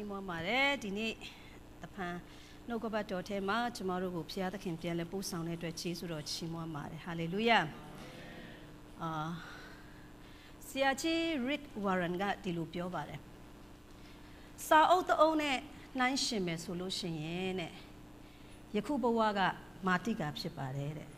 သခင်ရဲ့ကျေးဇူးတော်ချီးမွမ်းပါတယ်ဒီနေ့တဖန်နှုတ်ကပတ်တော်ထဲမှာကျမတို့ကိုဘုရားသခင်ပြန်လဲပို့ဆောင်တဲ့အတွက်ကျေးဇူးတော်ချီးမွမ်းပါတယ်ဟာလေလုယာအာဆရာကြီး Rick Warren ကဒီလိုပြောပါတယ်စာအုပ်တအုပ်နဲ့နှိုင်းရှင်မယ်ဆိုလို့ရှိရင်တဲ့ယခုဘဝကမာတိကာဖြစ်ပါတယ်တဲ့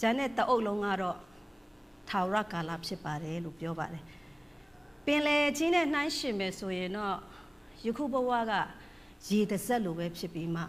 ဂျန်တဲ့တအုပ်လုံးကတော့ထာဝရကာလဖြစ်ပါတယ်လို့ပြောပါတယ် ပင်လေကြီးနဲ့နှိုင်းရှင်မယ်ဆိုရင်တော့ယခုဘဝကရေတစ်ဆက်လိုပဲဖြစ်ပြီးမှ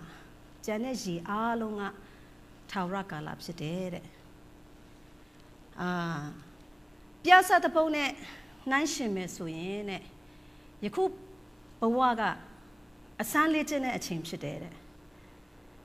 ကျန်တဲ့ရေအားလုံးကထာဝရကာလဖြစ်တယ်တဲ့အာပြဿတပုံနဲ့နှိုင်းရှင်မယ်ဆိုရင်တဲ့ယခုဘဝကအစမ်းလေးကျတဲ့အချိန်ဖြစ်တယ်တဲ့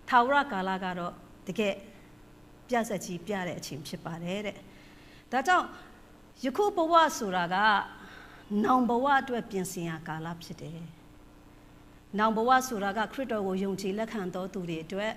ထာဝရကာလကတော့တကယ်ပြဿကြီးပြတဲ့အချိန်ဖြစ်ပါတယ်တဲ့ဒါကြောင့်ယခုဘဝဆိုတာက နောင်ဘဝအတွက်ပြင်ဆင်ရာကာလဖြစ်တယ်။နောင်ဘဝဆိုတာကခရစ်တော်ကိုယုံကြည်လက်ခံတော်သူတွေအတွက်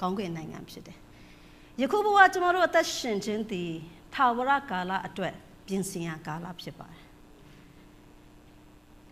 ကောင်းကင်နိုင်ငံဖြစ်တယ်။ယခုဘဝကျမတို့အသက်ရှင်ခြင်းသည်ထာဝရကာလအတွက်ပြင်ဆင်ရာကာလဖြစ်ပါတယ်။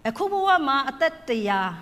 အခုဘဝမှာအသက်တရား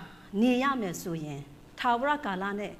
နေရမယ်ဆိုရင်ထာဝရကာလနဲ့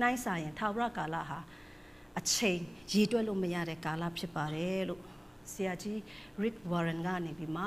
နှိုင်းစာရင်ထာဝရကာလဟာအချိန်ရည်တွက်လို့မရတဲ့ကာလဖြစ်ပါတယ်လို့ဆရာကြီး Rick Warren ကနေပြီးမှ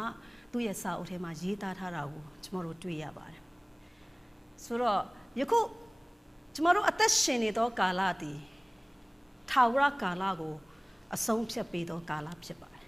သူ့ရဲ့စာအုပ်ထဲမှာရေးသားထားတာကိုကျွန်တော်တို့တွေ့ရပါတယ်ဆိုတော့ယခုကျွန်တော်တို့အသက်ရှင်နေသောကာလသည်ထာဝရကာလကိုအဆုံးဖြတ်ပေးသောကာလဖြစ်ပါတယ်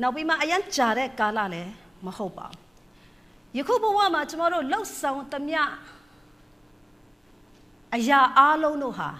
နောက်ပြီးမှအရန်ကြာတဲ့ကာလလည်းမဟုတ်ပါဘူးယခုဘဝမှာကျွန်တော်တို့လှုပ်ဆောင်သမျှအရာအလုံးတို့ဟာ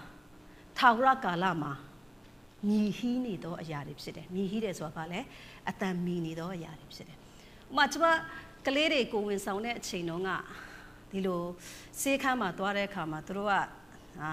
ထာဝရကာလမှာ မြည်ဟီးနေသောအရာတွေဖြစ်တယ်မြည်ဟီးတယ်ဆိုတာဘာလဲအတန်မီနေသောအရာတွေဖြစ်တယ်ဥမာကျွန်မကလေးတွေကိုဝင်ဆောင်တဲ့အချိန်တုန်းကဒီလိုဆေးခန်းမှာသွားတဲ့အခါမှာသူတို့ကအာ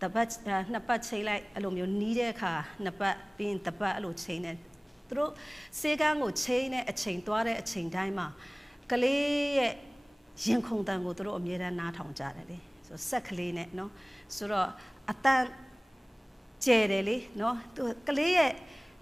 တပတ်နှစ်ပတ်ချိန်လိုက်အဲ့လိုမျိုးနီးတဲ့အခါနှစ်ပတ်ပြီးရင်တပတ်အဲ့လိုချိန်နေသူတို့ဆေးကန်းကိုချိန်တဲ့အချိန်သွားတဲ့အချိန်တိုင်းမှာကလေးရဲ့ရင်ခုန်တန်ကိုသူတို့အမြဲတမ်းနားထောင်ကြတယ်လေဆိုဆက်ကလေးနဲ့နော်ဆိုတော့အတန် ကျဲတယ်လေနော်သူကလေးရဲ့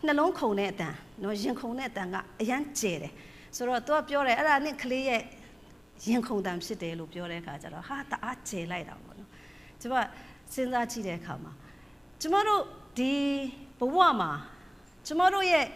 နှလုံးခုန်တဲ့အတန်နော်ရင်ခုန်တဲ့အတန်ကအရန်ကျဲတယ်ဆိုတော့သူကပြောတယ်အဲ့ဒါနဲ့ကလေးရဲ့ရင်ခုန်တန်ဖြစ်တယ်လို့ပြောတဲ့အခါကျတော့ဟာတအားကျဲလိုက်တာပေါ့နော်ကျမစဉ်းစားကြည့်တဲ့အခါမှာကျမတို့ဒီဘဝမှာကျမတို့ရဲ့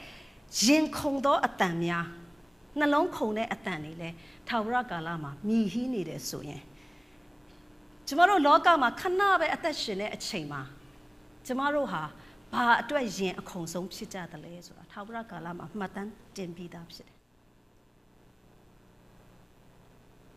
ရင်ခုန်သောအတန်များနှလုံးခုန်တဲ့အတန်တွေလဲထာဝရကာလမှာမြည်ဟီးနေတယ်ဆိုရင်ကျမတို့လောကမှာခဏပဲအသက်ရှင်တဲ့အချိန်မှာ ကျမတို့ဟာဘာအတွက်ရင်အခုံဆုံးဖြစ်ကြတယ်လဲဆိုတာထာဝရကာလမှာမှတ်တမ်းတင်ပြီးသားဖြစ်တယ်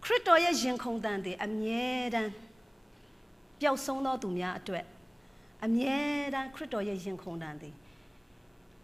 ခရစ်တော်ရဲ့ရင်ခုန်တန်တွေအမြဲတမ်းပျောက်ဆုံးသောသူများအတွက်အမြဲတမ်းခရစ်တော်ရဲ့ရင်ခုန်တန်တွေ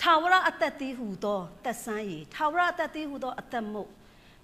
ထာဝရအသက်သီးဟူသောသက်ဆန်းရည်ထာဝရအသက်သီးဟူသောအသက်မုတ်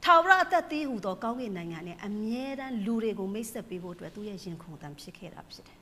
ထာဝရအသက်သီးဟူသောကောင်းကင်နိုင်ငံနဲ့အမြဲတမ်းလူတွေကိုမိတ်ဆက်ပေးဖို့အတွက်သူ့ရဲ့ရင်ခုန်တန်ဖြစ်ခဲ့တာဖြစ်တယ်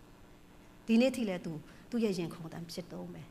ဒီနေ့ထိလည်းသူ သူ့ရဲ့ရင်ခုန်တန်ဖြစ်တော့မယ်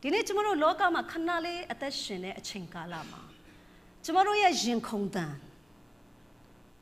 ဒီနေ့ကျမတို့လောကမှာခဏလေးအသက်ရှင်တဲ့အချိန်ကာလမှာကျမတို့ရဲ့ရင်ခုန်တန်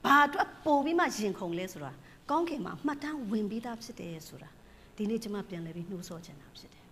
ဘာအတွက်ပို့ပြီးမှရင်ခုန်လဲဆိုတာကောင်းကင်မှာမှတ်တမ်းဝင်ပြီးသားဖြစ်တယ်ဆိုတာဒီနေ့ကျမပြန်လဲပြီးနှိုးဆော်ချင်တာဖြစ်တယ်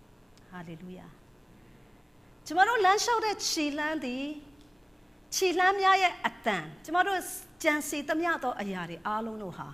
ဟာလေလုယာကျမတို့လမ်းလျှောက်တဲ့ခြေလမ်းသည်ခြေလမ်းများရဲ့အတန်ကျမတို့ကြံစီသမျှသောအရာတွေအားလုံးတို့ဟာ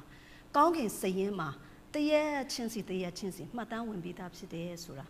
ကောင်းကင်စည်ရင်မှာ တရက်ချင်းစီတရက်ချင်းစီမှတ်တမ်းဝင်ပြီးသားဖြစ်တယ်ဆိုတာ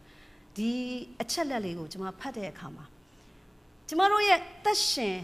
ဒီအချက်လက်လေးကိုကျွန်မဖတ်တဲ့အခါမှာကျမတို့ရဲ့သက်ရှင်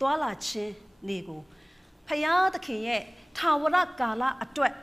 သွာလာခြင်းနေကိုဖယားသခင်ရဲ့ထာဝရကာလအတွက်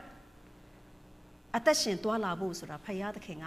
အသက်ရှင်သွာလာဖို့ဆိုတာဖယားသခင်က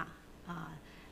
အာ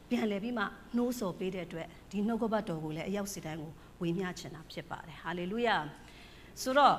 ပြန်လဲပြီးမှနှိုးဆော်ပေးတဲ့အတွက်ဒီနှုတ်ကပတ်တော်ကိုလည်းအရောက်စီတိုင်းကိုဝေမျှချင်တာဖြစ်ပါတယ်ဟာလေလုယာဆိုတော့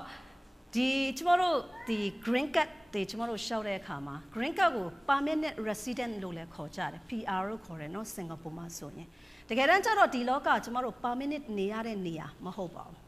ဒီကျမတို့ဒီ green card တွေကျမတို့ရှောက်တဲ့အခါမှာ green card ကို permanent resident လို့လည်းခေါ်ကြတယ် PR လို့ခေါ်တယ်နော်စင်ကာပူမှာဆိုရင်တကယ်တမ်းကျတော့ဒီလောကကျမတို့ permanent နေရတဲ့နေရာမဟုတ်ပါဘူး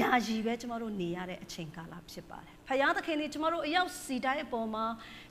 ယာယီပဲကျမတို့နေရတဲ့အချိန်ကာလဖြစ်ပါတယ်။ဖယားသခင်นี่ကျမတို့အရောက်စီတိုင်းအပေါ်မှာ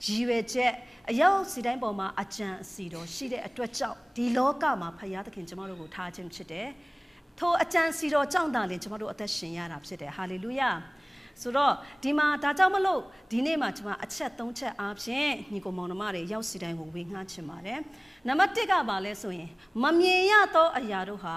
ရည်ရွယ်ချက်အရောက်စီတိုင်းပေါ်မှာအကြံအစီတော်ရှိတဲ့အတွက်ကြောင့်ဒီလောကမှာဖယားသခင်ကျမတို့ကိုထားခြင်းဖြစ်တယ်။ ထိုအကြံစီတော်ကြောင့်သာလေကျမတို့အသက်ရှင်ရတာဖြစ်တယ်။ဟာလေလုယာ။ဆိုတော့ဒီမှာဒါကြောင့်မလို့ဒီနေ့မှာကျွန်မအချက်၃ချက်အားဖြင့်ညီကိုမောင်နှမတွေရောက်စီတိုင်းကိုဝေငှချင်ပါတယ်။နံပါတ်၁ကပါလဲဆိုရင်မမြင်ရသောအရာတို့ဟာ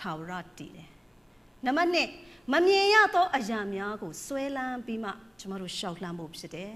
ထာဝရတည်တယ်နံပါတ်1မမြင်ရသောအရာများကိုဆွဲလန်းပြီးမှကျမတို့ရှောက်လှမ်းဖို့ဖြစ်တယ်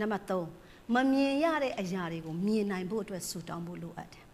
နံပါတ်3မမြင်ရတဲ့အရာတွေကိုမြင်နိုင်ဖို့အတွက်ဆူတောင်းဖို့လိုအပ်တယ်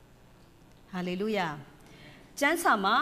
ဟာလေလုယာကျမ်းစာမှာ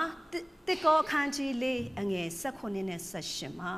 တစ်ကောအခန်းကြီးလေးအငယ်16နဲ့18မှာ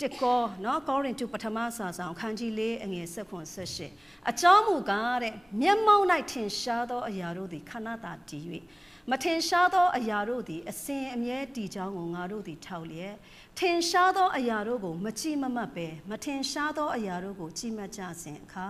တစ်ကောနော်ကောရိန္သုပထမစာဆောင်အခန်းကြီးလေးအငယ်16 18အကြောင်းမူကားတဲ့မျက်မှောက်၌ထင်ရှားသောအရာတို့သည်ခဏတာတည်၍မထင်ရှားသောအရာတို့သည်အစဉ်အမြဲတည်ကြောင်းကိုငါတို့သည်ထောက်လျက်ထင်ရှားသောအရာတို့ကိုမကြည့်မမှတ်ပဲမထင်ရှားသောအရာတို့ကိုကြည့်မှတ်ကြစဉ်အခါ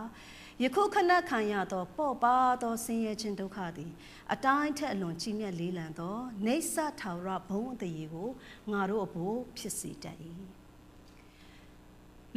ယခုခဏခံရသောပေါ့ပါသောဆင်းရဲခြင်းဒုက္ခသည်အတိုင်းထက်အလွန်ကြီးမြတ်လေးလံသောနေဆထာဝရဘုံအတရေကိုငါတို့အဖို့ဖြစ်စေတတ်၏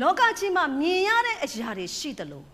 လောကကြီးမှာမြင်ရတဲ့အရာတွေရှိတယ်လို့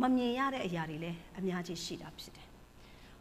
မမြင်ရတဲ့အရာတွေလည်းအများကြီးရှိတာဖြစ်တယ်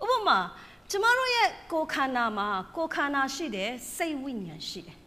ဥပမာကျမတို့ရဲ့ကိုယ်ခန္ဓာမှာကိုယ်ခန္ဓာရှိတယ်စိတ်ဝိညာဉ်ရှိတယ်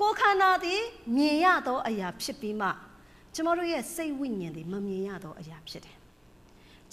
ကိုယ်ခန္ဓာသည်မြင်ရသောအရာဖြစ်ပြီးမှကျမတို့ရဲ့စိတ်ဝိညာဉ်သည်မမြင်ရသောအရာဖြစ်တယ်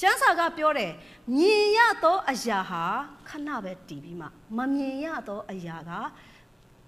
ကျမ်းစာကပြောတယ်မြင်ရသောအရာဟာခဏပဲတည်ပြီးမှမမြင်ရသောအရာက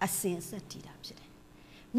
အစင်ဆက်တည်တာဖြစ်တယ်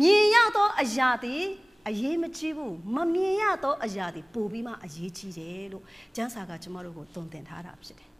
မြင်ရသောအရာသည်အရေးမကြီးဘူးမမြင်ရသောအရာတွေပို့ပြီးမှအရေးကြီးတယ်လို့ကျမ်းစာကကျမတို့ကိုတုံသင်ထားတာဖြစ်တယ်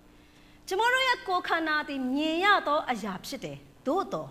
ကျမတို့ရဲ့ကိုယ်ခန္ဓာသည်မြင်ရသောအရာဖြစ်တယ်သို့တော့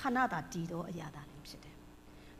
ခန္ဓာသာတည်သောအရာသာလည်းဖြစ်တယ်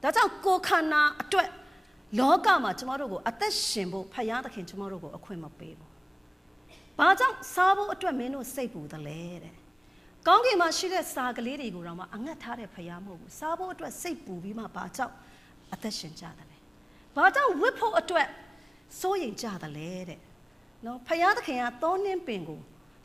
ဒါကြောင့်ကိုယ်ခန္ဓာအတွက် လောကမှာကျမတို့ကိုအသက်ရှင်ဖို့ဖယားသခင်ကျမတို့ကိုအခွင့်မပေးဘူးဘာကြောင့်စားဖို့အတွက်မင်းတို့စိတ်ပူသလဲတဲ့ကောင်းကင်မှာရှိတဲ့စာကလေးတွေကိုတော့မှအငတ်ထားတဲ့ဖယားမဟုတ်ဘူးစားဖို့အတွက်စိတ်ပူပြီးမှဘာကြောင့်အသက်ရှင်ကြတယ်လဲဘာကြောင့်ဝတ်ဖို့အတွက်စိုးရိမ်ကြတယ်လဲတဲ့နော်ဖယားသခင်ကသောနှင်းပင်ကို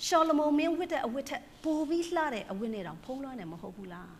ရှောလမုန်မင်းဝတ်တဲ့အဝတ်ထက်ပိုပြီးလှတဲ့အဝတ်နဲ့တောင်ဖုံးလွှမ်းတယ်မဟုတ်ဘူးလား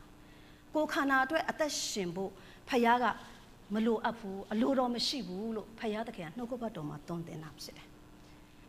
ကိုခန္ဓာအတွက်အသက်ရှင်ဖို့ဖယားက မလိုအပ်ဘူးအလိုတော်မရှိဘူးလို့ဖယားသခင်ကနှုတ်ကပတ်တော်မှာတွန်းတင်တာဖြစ်တယ်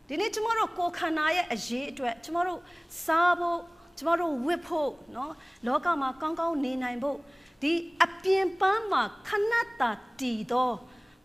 ဒီနေ့ကျမတို့ကိုခန္ဓာရဲ့အရေးအတွက်ကျမတို့စားဖို့ကျမတို့ဝတ်ဖို့နော်လောကမှာကောင်းကောင်းနေနိုင်ဖို့ဒီအပြင်ပန်းမှာခဏတာတည်သော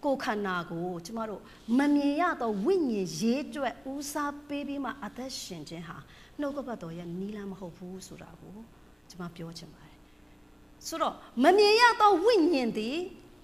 ကိုခန္ဓာကိုကျမတို့မမြင်ရသောဝိညာဉ်ရေးကျွတ်ဦးစားပေးပြီးမှအသက်ရှင်ခြင်းဟာနှုတ်ကပတ်တော်ရဲ့နီးလမ်းမဟုတ်ဘူးဆိုတာကိုကျမပြောချင်ပါတယ်ဆိုတော့မမြင်ရသောဝိညာဉ်သည်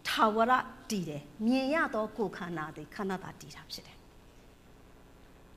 ထာဝရတည်တယ်မြင်ရသောကိုခန္ဓာသည်ခန္ဓာတာတည်တာဖြစ်တယ်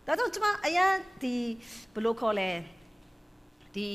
ဒါကြောင့်ကျမအရင်ဒီဘယ်လိုခေါ်လဲဒီ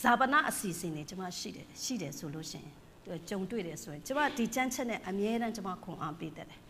ဇာပနာအစီအစဉ်တွေကျမရှိတယ်ရှိတယ်ဆိုလို့ရှိရင်ကြုံတွေ့တယ်ဆိုရင်ကျမဒီကြမ်းချက်နဲ့အမြဲတမ်းကျမခွန်အားပေးတတ်တယ်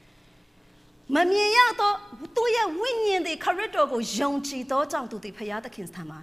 မမြင်ရတော့သူ့ရဲ့ဝိညာဉ်တွေခရစ်တော်ကိုယုံကြည်သောကြောင့်သူဒီဖရာသခင်ထံမှာ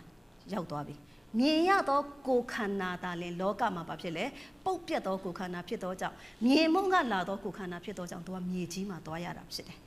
ရောက်သွားပြီ မြင်ရသောကိုခန္ဓာသာလင်လောကမှာဘာဖြစ်လဲပုတ်ပြတ်သောကိုခန္ဓာဖြစ်သောကြောင့်မြင်မုံကလာသောကိုခန္ဓာဖြစ်သောကြောင့်သူကမြေကြီးမှာသွားရတာဖြစ်တယ်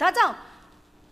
ဒါကြောင့်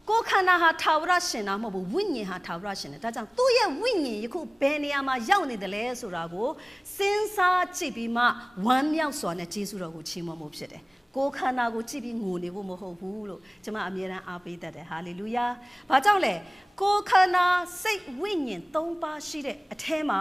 ကိုယ်ခန္ဓာဟာထာဝရရှင်တာမဟုတ်ဘူးဝိညာဉ်ဟာထာဝရရှင်တယ်ဒါကြောင့်သူ့ရဲ့ဝိညာဉ်ယခုဘယ်နေရာမှာရောက်နေတယ်လဲဆိုတာကိုစဉ်းစားကြည့်ပြီးမှဝမ်းမြောက်စွာနဲ့ယေရှုတော်ကိုချီးမွမ်းမှုဖြစ်တယ် ကိုယ်ခန္ဓာကိုကြည့်ပြီးငိုနေဖို့မဟုတ်ဘူးလို့ကျွန်မအမြဲတမ်းအားပေးတတ်တယ်ဟာလေလုယာဘာကြောင့်လဲကိုယ်ခန္ဓာစိတ်ဝိညာဉ်၃ပါးရှိတဲ့အထဲမှာ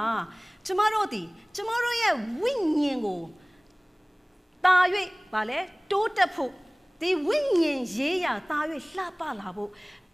ကျမတို့ဒီကျမတို့ရဲ့ဝိညာဉ်ကိုတာ၍ဗာလဲတိုးတက်ဖို့ဒီဝိညာဉ်ရေးရာတာ၍လှပလာဖို့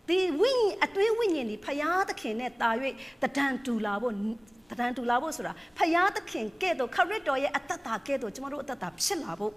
ဒီဝိညာဉ်အတွင်းဝိညာဉ်ဒီဖရာသခင်နဲ့တာ၍တဒံတူလာဖို့တဒံတူလာဖို့ဆိုတာဖရာသခင်ကဲ့သို့ခရစ်တော်ရဲ့အသက်တာကဲ့သို့ကျမတို့အသက်တာဖြစ်လာဖို့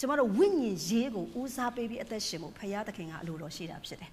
ကျမတို့ဝိညာဉ်ရေးကိုဦးစားပေးပြီးအသက်ရှင်ဖို့ဖရာသခင်ကအလိုတော်ရှိတာဖြစ်တယ်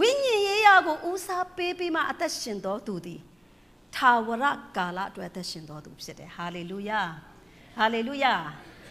ဝိညာဉ်ရေးရာကိုဦးစားပေးပြီးမှအသက်ရှင်တော်သူသည်ထာဝရကာလအတွက်အသက်ရှင်တော်သူဖြစ်တယ်ဟာလေလုယာဟာလေလုယာ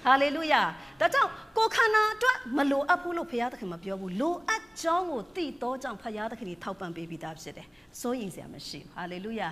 ဟာလေလုယာဒါကြောင့်ကိုခန္ဓာအတွက်မလိုအပ်ဘူးလို့ဘုရားသခင်မပြောဘူးလိုအပ်ကြောင်းကိုသိတော့ကြောင့်ဘုရားသခင်ကြီးထောက်ပံ့ပေးပြီးသားဖြစ်တယ်စိုးရင်စရာမရှိဘူးဟာလေလုယာ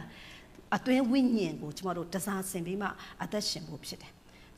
အတွင်းဝိညာဉ်ကိုကျမတို့တစားဆင်ပြီးမှအသက်ရှင်ဖို့ဖြစ်တယ်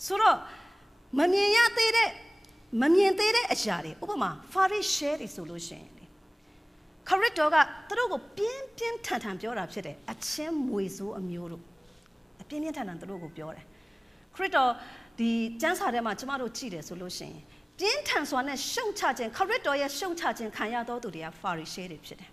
ဆိုတော့မမြင်ရသေးတဲ့ မမြင်သေးတဲ့အရာတွေဥပမာဖာရိရှဲတွေဆိုလို့ရှိရင်ခရစ်တော်ကသူတို့ကိုပြင်းပြင်းထန်ထန်ပြောတာဖြစ်တယ်အချင်းမွေဆိုးအမျိုးတို့အပြင်းပြင်းထန်ထန်သူတို့ကိုပြောတယ်ခရစ်တော်ဒီကျမ်းစာထဲမှာကျမတို့ကြည့်တယ်ဆိုလို့ရှိရင်ပြင်းထန်စွာနဲ့ရှုံချခြင်းခရစ်တော်ရဲ့ရှုံချခြင်းခံရတော်သူတွေကဖာရိရှဲတွေဖြစ်တယ်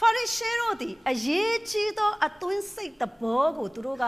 ဖာရိရှဲတို့ဒီအရေးကြီးသောအသွင်းစိတ်သဘောကိုသူတို့က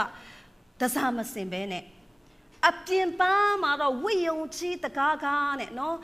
တစားမစင်ပဲနဲ့ အပြင်ပန်းမှာတော့ဝိယုံကြီးတကားကားနဲ့နော်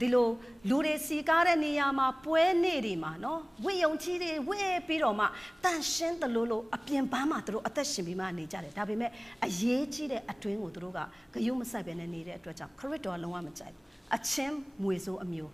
ဒီလိုလူတွေစီကားတဲ့နေရာမှာပွဲနေတွေမှာနော်ဝိယုံကြီးတွေဝဲပြီးတော့မှတန်ရှင်းတယ်လို့လို့အပြင်ပန်းမှာသူတို့အသက်ရှင်ပြီးမှနေကြတယ်ဒါပေမဲ့အရေးကြီးတဲ့အတွင်းကိုသူတို့ကဂယုမဆိုင်ပဲနဲ့နေတဲ့အတွက်ကြောင့်ခရစ်တော်လုံးဝမကြိုက်ဘူးအချင်းမွေဆိုးအမျိုး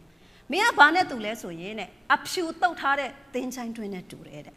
မင်းကဘာနဲ့တူလဲဆိုရင်နဲ့အဖြူတုတ်ထားတဲ့သင်္ချိုင်းတွင်းနဲ့တူတယ်တဲ့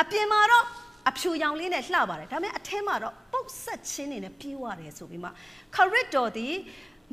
အပြင်မှာတော့အဖြူရောင်လေးနဲ့လှပါတယ်ဒါပေမဲ့အထဲမှာတော့ ပုတ်ဆက်ချင်းနေနဲ့ပြေးရတယ်ဆိုပြီးမှခရစ်တော်ဒီ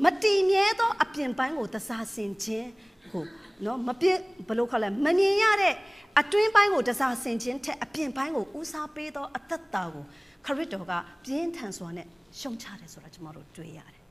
မတည်မြဲသောအပြင်ပိုင်းကိုတစားဆင်ခြင်းကိုနော်မပြဘလို့ခေါ်လဲမမြင်ရတဲ့အတွင်းပိုင်းကိုတစားဆင်ခြင်းထက်အပြင်ပိုင်းကိုဦးစားပေးသောအသက်တာကိုခရစ်တော်ကပြင်းထန်စွာနဲ့ရှုံချတယ်ဆိုတာကျွန်တော်တို့တွေ့ရတယ်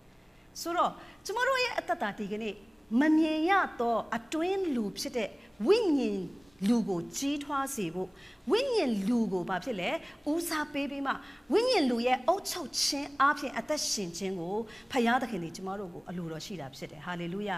ဆိုတော့ကျွန်တော်တို့ရဲ့အသက်တာဒီကနေ့မမြင်ရသောအတွင်းလူဖြစ်တဲ့ဝိညာဉ် လူကိုကြီးထွားစေဖို့ဝိညာဉ်လူကိုဘာဖြစ်လဲဦးစားပေးပြီးမှဝိညာဉ်လူရဲ့အုပ်ချုပ်ခြင်းအပြင်အသက်ရှင်ခြင်းကိုဖယားသခင်တွေကျမတို့ကိုအလိုတော်ရှိတာဖြစ်တယ်ဟာလေလုယာ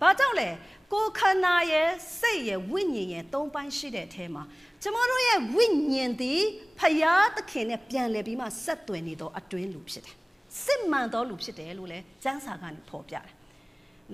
ဘာကြောင့်လဲကိုခန္ဓာရဲ့စိတ်ရဲ့ဝိညာဉ်ရဲ့သုံးပိုင်းရှိတဲ့အထဲမှာကျမတို့ရဲ့ဝိညာဉ်သည်ဖယားသခင်နဲ့ပြန်လည်ပြီးမှဆက်သွယ်နေသောအတွင်းလူဖြစ်တယ်စစ်မှန်သောလူဖြစ်တယ်လို့လဲကျမ်းစာကနေဖော်ပြတယ်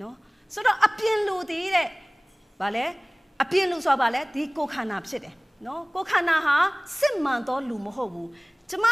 နော်ဆိုတော့အပြင်လူသည်တဲ့ဗာလဲ အပြင်လူဆိုတာဗာလဲဒီကိုခန္ဓာဖြစ်တယ်နော်ကိုခန္ဓာဟာစစ်မှန်သောလူမဟုတ်ဘူးကျမ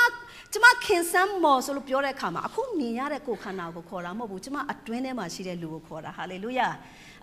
ကျမခင်ဆန်းမော်ဆိုလို့ပြောတဲ့အခါမှာအခုမြင်ရတဲ့ကိုခန္ဓာကိုခေါ်တာမဟုတ်ဘူးကျမအတွင်းထဲမှာရှိတဲ့လူကိုခေါ်တာဟာလေလုယာ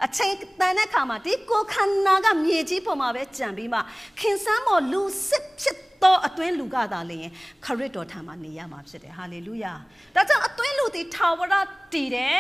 အချိန်တန်တဲ့အခါမှာဒီကိုခန္ဓာကမြေကြီးပေါ်မှာပဲကြံပြီးမှခင်ဆန်းမော်လူစစ်ဖြစ်သောအတွင်းလူကသာလျင်ခရစ်တော်ထံမှာနေရမှာဖြစ်တယ်ဟာလေလုယာဒါကြောင့်အတွင်းလူဒီထာဝရတည်တယ်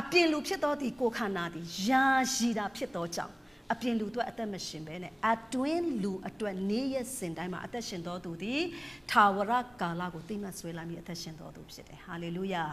အပြင်လူဖြစ်သောဒီကိုခန္ဓာဒီယာရှိတာဖြစ်သောကြောင့် အပြင်လူအတွက်အသက်မရှင်ပဲနဲ့အတွင်းလူအတွက်နေ့ရက်စဉ်တိုင်းမှာအသက်ရှင်တော်သူသည်ထာဝရကာလကိုသိမှတ်ဆွဲလာပြီးအသက်ရှင်တော်သူဖြစ်တယ်ဟာလေလုယာ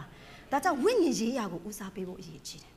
ဒါကြောင့်ဝိညာဉ်ရေးရာကိုဦးစားပေးဖို့အရေးကြီးတယ်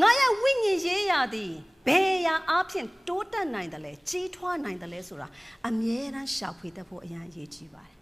ငါရဲ့ဝိညာဉ်ရေးရာသည်ဘယ်ရာအဖြစ်တိုးတက်နိုင်တယ်လဲကြီးထွားနိုင်တယ်လဲဆိုတာအမြဲတမ်းရှာဖွေတတ်ဖို့အရန်အရေးကြီးပါတယ်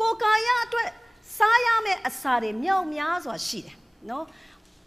ကိုယ်ကာယအတွက်စားရမယ့်အစာတွေမြောက်များစွာရှိတယ်နော်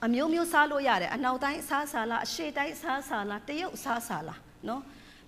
အမျိုးမျိုးစားလို့ရတယ်အနောက်တိုင်းစားစားလားအရှေ့တိုင်းစားစားလားတရုတ်စားစားလားနော်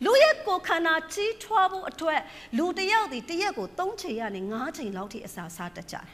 လူရဲ့ကိုခန္ဓာကြီးထွားဖို့အတွက်လူတယောက်ဒီတရက်ကို3ချိန်ကနေ5ချိန်လောက်ထိအစာစားတတ်ကြတယ်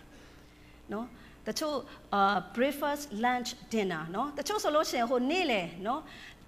နော်တချို့အာ breakfast lunch dinner เนาะတချို့ဆိုလို့ရှိရင်ဟိုနေ့လေเนาะ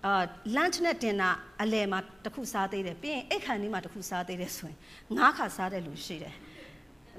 အာ lunch နဲ့ dinner အလယ်မှာတစ်ခုစားသေးတယ်ပြီးရင်အိတ်ခါနီးမှာတစ်ခုစားသေးတယ်ဆိုရင်ငါးခါစားတဲ့လူရှိတယ်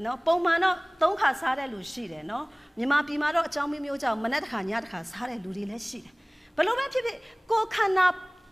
နော်ပုံမှန်တော့သုံးခါစားတဲ့လူရှိတယ်နော် မြန်မာပြည်မှာတော့အကြောင်းမျိုးမျိုးကြောင့်မနေ့တစ်ခါညတစ်ခါစားတဲ့လူတွေလည်းရှိတယ်ဘလို့ပဲဖြစ်ဖြစ်ကိုခန္ဓာ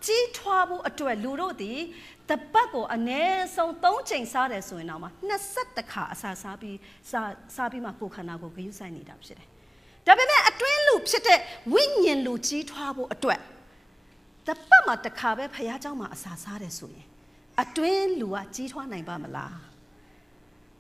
ကြီးထွားဖို့အတွက်လူတို့ဒီတပတ်ကိုအနည်းဆုံး3ချိန်စားတယ်ဆိုရင်တော့မှ20ခါအစာစားပြီးစားစားပြီးမှကိုခန္ဓာကိုဂရုစိုက်နေတာဖြစ်တယ်ဒါပေမဲ့အတွင်းလူဖြစ်တဲ့ဝိညာဉ်လူကြီးထွားဖို့အတွက်တပတ်မှာတစ်ခါပဲဖခင်เจ้าမှာအစာစားတယ်ဆိုရင်အတွင်းလူကကြီးထွားနိုင်ပါမလား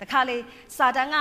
တခါလေစာတန်က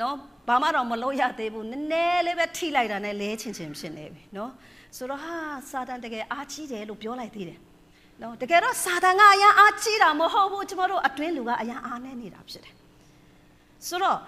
နော် ဘာမှတော့မလုပ်ရသေးဘူးနည်းနည်းလေးပဲထိလိုက်တာနဲ့လဲချင်ချင်ဖြစ်နေပြီနော်ဆိုတော့ဟာစာတန်တကယ်အားကြီးတယ်လို့ပြောလိုက်သေးတယ်နော်တကယ်တော့စာတန်ကအရာအားကြီးတာမဟုတ်ဘူးကျမတို့အတွင်းလူကအရာအားနေနေတာဖြစ်တယ်ဆိုတော့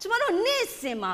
ကျမတို့နေ့စဉ်မှာ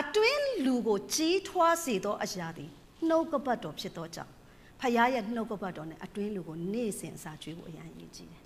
အတွင်းလူကိုကြီးထွားစေသောအရာသည်နှုတ်ကပတ်တော်ဖြစ်သောကြောင့်ဖခင်ရဲ့နှုတ်ကပတ်တော်နဲ့အတွင်းလူကိုနေ့စဉ်စာကျွေးဖို့အရန်ရည်ကြီးတယ်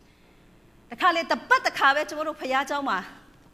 တခါလေတပတ်တခါပဲကျမတို့ဖခင်เจ้าမှာ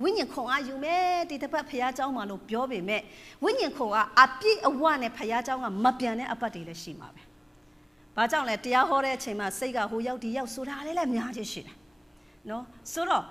ဝိညာဉ်ခုံအားယူမယ်ဒီတစ်ပတ်ဖះเจ้าမှာလို့ပြောပေမဲ့ဝိညာဉ်ခုံကအပြည့်အဝနဲ့ဖះเจ้าကမပြန်တဲ့အပတ်တွေလည်းရှိမှာပဲ။ဘာကြောင့်လဲတရားဟောတဲ့အချိန်မှာစိတ်ကဟိုရောက်ဒီရောက်ဆိုတာလေးလည်းများကြီးရှိတယ်။နော်ဆိုတော့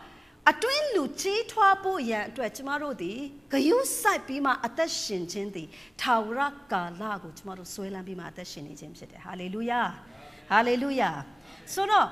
အတွင်းလူကြီးထွားဖို့ရန်အတွက်ကျမတို့ဒီဂယုစိုက်ပြီးမှအသက်ရှင်ခြင်းဒီထာဝရကာလကိုကျမတို့ဆွဲလန်းပြီးမှအသက်ရှင်နေခြင်းဖြစ်တယ်။ဟာလေလုယာ။ဟာလေလုယာ။ဆိုတော့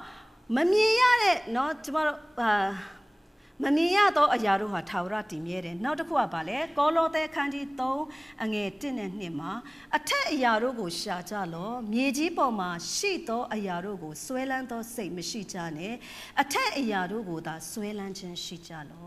မမြင်ရတဲ့เนาะကျမတို့အာ မမြင်ရသောအရာတို့ဟာထာဝရတည်မြဲတယ်နောက်တစ်ခုကဘာလဲကောလောသဲခန်းကြီး3အငယ်1နဲ့2မှာအထက်အရာတို့ကိုရှာကြလောမြေကြီးပေါ်မှာရှိသောအရာတို့ကိုဆွဲလန်းသောစိတ်မရှိကြနဲ့အထက်အရာတို့ကိုသာဆွဲလန်းခြင်းရှိကြလော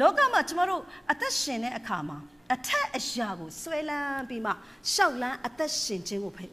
လောကမှာကျမတို့အသက်ရှင်တဲ့အခါမှာအထက်အရာကိုဆွဲလန်းပြီးမှရှောက်လန်းအသက်ရှင်ခြင်းကိုဖခင်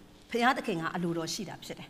သခင်ကအလိုတော်ရှိတာဖြစ်တယ်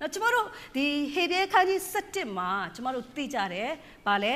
နော်ကျမတို့ဒီဟေဘဲခန်းကြီး7မှာကျမတို့သိကြတယ်။ဗာလဲ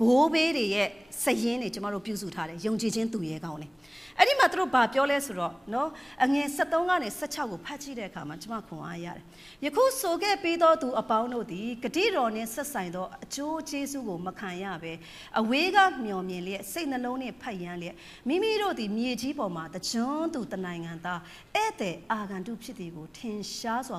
ဘိုးဘေးတွေရဲ့စရင်တွေကျမတို့ပြုစုထားတယ်ယုံကြည်ခြင်းသူရဲကောင်းတယ်အဲ့ဒီမှာသူတို့ဘာပြောလဲဆိုတော့နော်အငယ်73ကနေ16ကိုဖတ်ကြည့်တဲ့အခါမှာကျမခွန်အားရတယ်ယခုဆိုခဲ့ပြီးသောသူအပေါင်းတို့သည်ဂတိတော်နှင့်ဆက်ဆိုင်သောအကျိုးကျေးဇူးကိုမခံရဘဲအဝေးကမျှော်မြင်လျက်စိတ်နှလုံးနှင့်ဖတ်ရန်လျက်မိမိတို့သည်မြေကြီးပေါ်မှာတကြွန်းသူတနိုင်ငံသားဧည့်သည်အာဂန္တုဖြစ်သည်ကိုထင်ရှားစွာ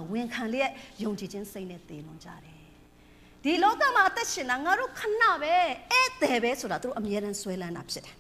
ဝန်ခံလျက်ယုံကြည်ခြင်းစိတ်နဲ့တည်လွန်ကြတယ် ဒီလောကမှာအသက်ရှင်တာငါတို့ခဏပဲဧည့်သည်ပဲဆိုတာသူတို့အမြဲတမ်းဆွဲလန်းတာဖြစ်တယ်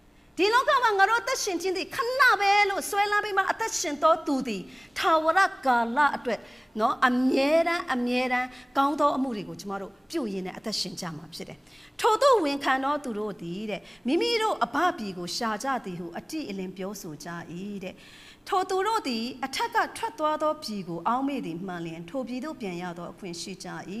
ဒီလောကမှာငါတို့အသက်ရှင်ခြင်းဒီခဏပဲလို့ဆွဲလန်းပြီးမှအသက်ရှင်တော်သူသည်ထာဝရကာလအတွက်နော်အမြဲတမ်းအမြဲတမ်းကောင်းသောအမှုတွေကိုကျမတို့ပြုရင်းနဲ့အသက်ရှင်ကြမှာဖြစ်တယ်။ထို့သောဝန်ခံတော်သူတို့သည်တဲ့မိမိတို့အဘပြည်ကိုရှာကြသည်ဟုအတိအလင်းပြောဆိုကြ၏တဲ့။ ထိုသူတို့သည်အထက်ကထွက်သွားသောပြည်ကိုအောင်းမေ့သည်မှန်လျင်ထိုပြည်သို့ပြန်ရသောအခွင့်ရှိကြ၏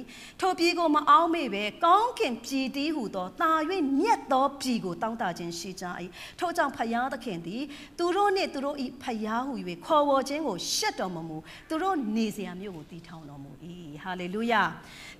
ထိုပြည်ကိုမအောင်းမေ့ပဲကောင်းကင်ပြည်တည်းဟုသောတာ၍မြတ်သောပြည်ကိုတောင်းတခြင်းရှိကြ၏ထို့ကြောင့်ဖယားသခင်သည်သူတို့နှင့်သူတို့၏ဖယားဟု၍ခေါ်ဝေါ်ခြင်းကိုရှက်တော်မမူသူတို့နေစရာမြို့ကိုတည်ထောင်တော်မူ၏ဟာလေလုယာ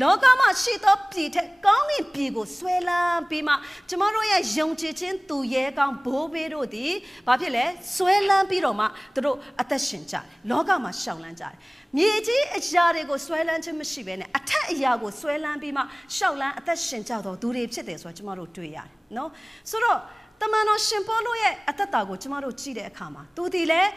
လောကမှာရှိသောပြည်ထက်ကောင်းကင်ပြည်ကိုဆွဲလန်းပြီးမှကျမတို့ရဲ့ယုံကြည်ခြင်းသူရဲကောင်းဘိုးဘေးတို့သည်ဘာဖြစ်လဲဆွဲလန်းပြီးတော့မှသူတို့အသက်ရှင်ကြတယ်လောကမှာရှောင်လန်းကြတယ်မြေကြီးအရာတွေကိုဆွဲလန်းခြင်းမရှိဘဲနဲ့အထက်အရာကိုဆွဲလန်းပြီးမှရှောက်လန်းအသက်ရှင်ကြတော့သူတွေဖြစ်တယ်ဆိုတော့ကျမတို့တွေ့ရတယ်နော်ဆိုတော့တမန်တော်ရှင်ပေါလုရဲ့အသက်တာကိုကျမတို့ကြည့်တဲ့အခါမှာသူဒီလဲ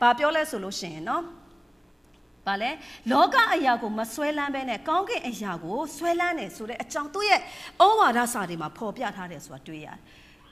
ဘာပြောလဲဆိုလို့ရှိရင်နော်ဘာလဲလောကအရာကိုမဆွဲလန်းပဲနဲ့ကောင်းကင်အရာကိုဆွဲလန်းတယ်ဆိုတဲ့အကြောင်းသူ့ရဲ့ဩဝါဒစာတွေမှာဖော်ပြထားတယ်ဆိုတာတွေ့ရတယ်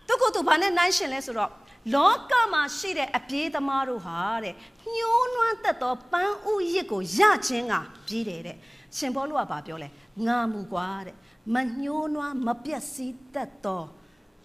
သူကသူဘာနဲ့နိုင်ရှင်လဲဆိုတော့လောကမှာရှိတဲ့အပြေးသမားတို့ဟာတဲ့ညှိုးနွမ်းသက်သောပန်းဥယစ်ကိုရခြင်းကပြေးတယ်တဲ့ရှင်ဘောလူကဘာပြောလဲငါမူကွာတဲ့မညှိုးနွမ်းမပြက်စီးတတ်သော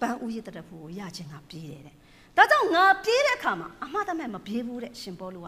ပန်းဥယစ်တဲ့ဖို့ရခြင်းကပြေးတယ်တဲ့ဒါကြောင့်ငါပြေးတဲ့အခါမှာအမှားတမဲ့မပြေးဘူးတဲ့ရှင်ဘောလူက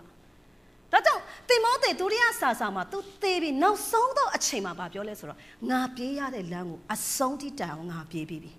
ဒါကြောင့်တိမောသေဒုတိယစာဆောင်မှာသူသေပြီးနောက်ဆုံးသောအချိန်မှာဗာပြောလဲဆိုတော့ငါပြေးရတဲ့လမ်းကိုအဆုံးထိတိုင်အောင်ငါပြေးပြီးပြီ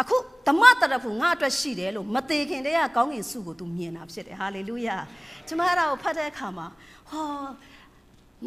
အခုဓမ္မတရဖူငါအတွက်ရှိတယ်လို့မသေးခင်တည်းကကောင်းကင်စုကို तू မြင်တာဖြစ်တယ်ဟာလေလုယာကျွန်မအဲ့ဒါကိုဖတ်တဲ့အခါမှာဟော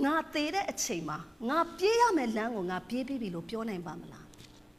ငါသေးတဲ့အချိန်မှာငါပြေးရမယ်လမ်းကိုငါပြေးပြီးပြီလို့ပြောနိုင်ပါမလား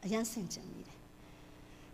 အယမ်းဆင်ခြင်မိတယ်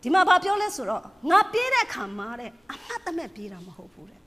ဒီမှာဘာပြောလဲဆိုတော့ငါပြေးတဲ့အခါမှာတဲ့အမှတ်တမဲ့ပြေးတာမဟုတ်ဘူးတဲ့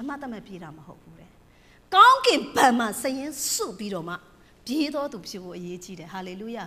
အမှတ်တမဲ့ပြေးတာမဟုတ်ဘူးတဲ့ကောင်းကင်ဘံမှာစရင်စုပြီးတော့မှပြေးတော်သူဖြစ်ဖို့အရေးကြီးတယ်ဟာလေလုယာ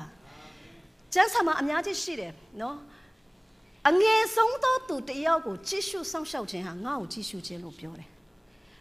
ကျမ်းစာမှာအများကြီးရှိတယ်နော်အငယ်ဆုံးသောသူတယောက်ကိုကြည့်ရှုစောင့်ရှောက်ခြင်းဟာငါ့ကိုကြည့်ရှုခြင်းလို့ပြောတယ်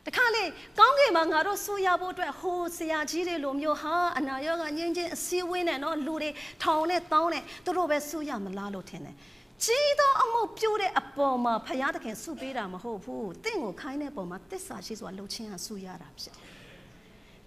တခါလေကောင်းကင်မှာငါတို့ဆူရဖို့အတွက်ဟိုဆရာကြီးတွေလိုမျိုးဟာအနာရောဂါငင်းချင်းအစည်းအဝေးနဲ့နော်လူတွေထောင်နဲ့တောင်းနဲ့သူတို့ပဲဆူရမလားလို့ထင်တယ်ကြီးသောအမှုပြုတဲ့အပေါ်မှာဖယားသခင်ဆုပေးတာမဟုတ်ဘူးတင့်ကိုခိုင်းတဲ့ပုံမှာတစ္ဆာရှိစွာလှုပ်ချင်းဟာဆုရတာဖြစ်တယ်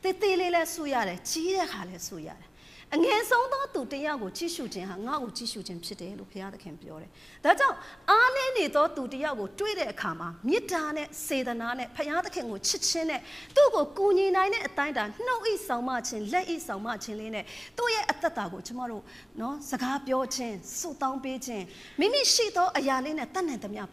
တေးသေးလေးလဲဆုရတယ်ကြီးတဲ့ခါလဲဆုရတယ် အငယ်ဆုံးသောသူတယောက်ကိုကြည့်ရှုခြင်းဟာငါ့ကိုကြည့်ရှုခြင်းဖြစ်တယ်လို့ဘုရားသခင်ပြောတယ်။ဒါကြောင့်အားနည်းနေသောသူတယောက်ကိုတွေ့တဲ့အခါမှာမေတ္တာနဲ့စေတနာနဲ့ဘုရားသခင်ကိုချစ်ခြင်းနဲ့သူ့ကိုကူညီနိုင်တဲ့အတိုင်းတာနှုတ်ဤဆောင်မခြင်းလက်ဤဆောင်မခြင်းလေးနဲ့သူ့ရဲ့အသက်တာကိုကျမတို့နော်စကားပြောခြင်းဆုတောင်းပေးခြင်းမိမိရှိသောအရာလေးနဲ့တတ်နိုင်သမျှ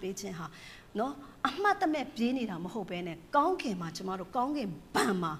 ပေးခြင်းဟာနော်အမှတ်တမဲ့ပြေးနေတာမဟုတ်ဘဲနဲ့ကောင်းကင်မှာကျမတို့ကောင်းကင်ဘံမှာ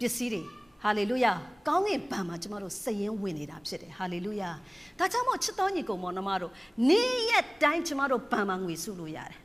ပစ္စည်းတွေ ဟာလေလုယာကောင်းကင်ဘံမှာကျမတို့စည်ရင်ဝင်နေတာဖြစ်တယ်ဟာလေလုယာဒါကြောင့်မို့ချစ်တော်ညီကောင်မောင်နှမတို့နေ့ရက်တိုင်းကျမတို့ဘံမှာငွေစုလို့ရတယ်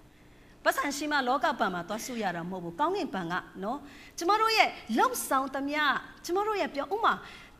ပတ်စံရှိမှလောကဘံမှာသွားစုရတာမဟုတ်ဘူးကောင်းကင်ဘံကနော်ကျမတို့ရဲ့လုံဆောင်သမျှကျမတို့ရဲ့ပြောဥမာ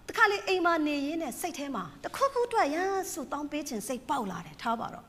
တခါလေအိမ်မှာနေရင်းနဲ့စိတ်ထဲမှာတခုခုအတွက်ရမ်းဆူတောင်းပေးခြင်းစိတ်ပေါက်လာတယ်ထားပါတော့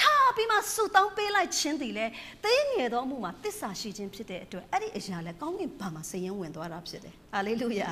ထားပြီးမှဆူတောင်းပေးလိုက်ခြင်းတည်လဲသိငယ်သောအမှုမှာတစ္ဆာရှိခြင်းဖြစ်တဲ့အတွက်အဲ့ဒီအရာလဲကောင်းကင်ဘာမှာစည်ရင်ဝင်သွားတာဖြစ်တယ်ဟာလေလုယာ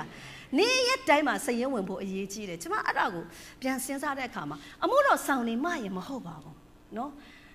နေ့ရက်တိုင်းမှာစည်ရင်ဝင်ဖို့အရေးကြီးတယ်ကျွန်မအဲ့ဒါကိုပြန်စဉ်းစားတဲ့အခါမှာအမှုတော်ဆောင်နေမှရင်မဟုတ်ပါဘူးနော်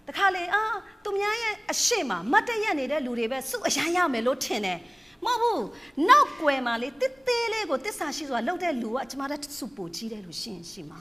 တခါလေအာသူများရဲ့အရှိမမတ်တရက်နေတဲ့လူတွေပဲစုအရန်ရမယ်လို့ထင်တယ်မဟုတ်ဘူးနောက်ွယ်မှာလေတစ်သေးလေးကိုတစ္ဆာရှိစွာလှုပ်တဲ့လူကကျွန်မတို့စုပူကြီးတယ်လို့ရှင်းရှိမှာ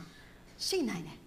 ရှိနိုင်တယ်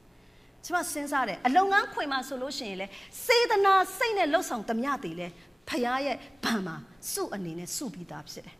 ကျမစဉ်းစားတယ်အလုံငန်းခွင်မှာဆိုလို့ရှိရင်လေစေတနာစိတ်နဲ့လှုပ်ဆောင်သမျှတည်လေဖခင်ရဲ့ဗံမှာစုအနေနဲ့စုပြီးသားဖြစ်တယ်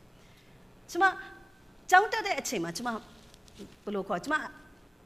ကျမကြောင်းတက်တဲ့အချိန်မှာကျမဘယ်လိုခေါ်ကျမ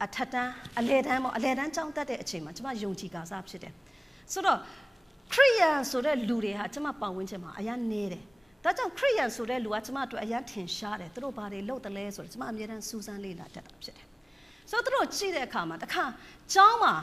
အထက်တန်းအလဲတန်းပေါ့အလဲတန်းကြောင်းတက်တဲ့အချိန်မှာကျမယုံကြည်ကာစားဖြစ်တယ်ဆိုတော့ခရိယန်ဆိုတဲ့လူတွေဟာကျမပတ်ဝန်းကျင်မှာအရန်နေတယ်ဒါကြောင့်ခရိယန်ဆိုတဲ့လူကကျမတို့အရန်ထင်ရှားတယ်သူတို့ဘာတွေလုပ်တယ်လဲဆိုတော့ကျမအမြဲတမ်းစူးစမ်းလေ့လာတတ်တာဖြစ်တယ် ဆိုတော့သူတို့ကြည့်တဲ့အခါမှာတခါကျောင်းမှာ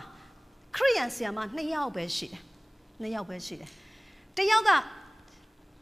ခရိယန်ဆီယာမနှစ်ယောက်ပဲရှိတယ်နှစ်ယောက်ပဲရှိတယ်တယောက်က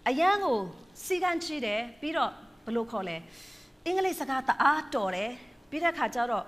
အရန်ကိုစီကန်းကြည့်တယ်ပြီးတော့ဘယ်လိုခေါ်လဲအင်္ဂလိပ်စကားတအားတော်တယ်ပြီးတဲ့ခါကျတော့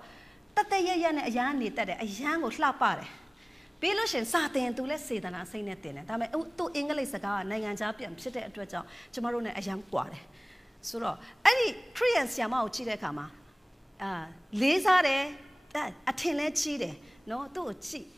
တသက်ရရနဲ့အရန်နေတတ်တယ်အရန်ကိုလှပတယ်ပြီးလို့ရှင်စာတင်သူလည်းစေတနာစိတ်နဲ့တင်တယ်ဒါပေမဲ့သူအင်္ဂလိပ်စကားကနိုင်ငံခြားပြန်ဖြစ်တဲ့အတွက်ကြောင့်ကျမတို့ ਨੇ အရန်ကွာတယ်ဆိုတော့အဲ့ဒီခရိယန်ဆီယာမကိုကြည့်တဲ့အခါမှာ အာလေးစားတယ်အထင်လဲကြီးတယ်နော်သူ့ကိုကြည့်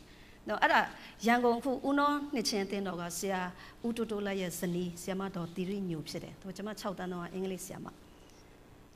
နော်အဲ့ဒါရန်ကုန်ခုဦးနောနှစ်ချင်းတင်းတော်ကဆရာဦးတိုးတိုးလက်ရဲ့ဇနီးဆရာမတော်တီရိညိုဖြစ်တယ်သူကျွန်မ6တန်းတော့အင်္ဂလိပ်ဆရာမ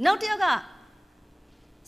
နောက်တစ်ယောက်က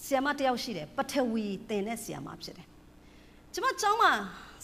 ဆရာမတယောက်ရှိတယ်ပထဝီတင်တဲ့ဆရာမဖြစ်တယ်ကျွန်မကျောင်းမှာ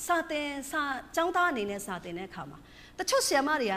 စာတင်စာကျောင်းသားအနေနဲ့စာတင်တဲ့အခါမှာတချို့ဆရာမတွေက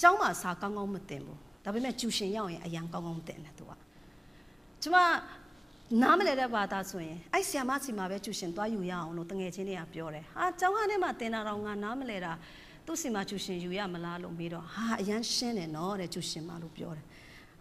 ကျောင်းမှာစာကောင်းကောင်းမတင်ဘူးဒါပေမဲ့ကျူရှင်ရောက်ရင်အရန်ကောင်းကောင်းတင်တယ်သူကကျွန်မ နားမလဲတဲ့ဘာသာဆိုရင်အဲ့ဆီယမစီမှာပဲကျူရှင်သွားယူရအောင်လို့တငယ်ချင်းတွေကပြောတယ်ဟာကျောင်းဟာထဲမှာတင်တာတော့ငါနားမလဲတာသူ့စီမှာကျူရှင်ယူရမလားလို့မေးတော့ဟာအရန်ရှင်းတယ်နော်တဲ့ကျူရှင်မလို့ပြောတယ်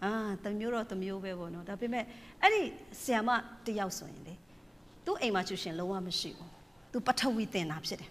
အာတမျိုးတော့တမျိုးပဲပေါ့နော်ဒါပေမဲ့အဲ့ဒီဆီယမတယောက်ဆိုရင်လေသူ့အိမ်မှာကျူရှင်လုံးဝမရှိဘူးသူပထဝီတင်တာဖြစ်တယ်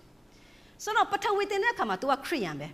ဆိုတော့ပထဝီတင်တဲ့အခါမှာ तू ကခရိယန်ပဲ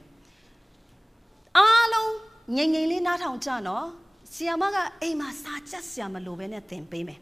အားလုံးငိမ့်ငိမ့်လေးနားထောင်ကြနော်ဆီယမကအိမ်မှာစာချက်ဆရာမလို့ပဲနဲ့တင်ပေးမယ်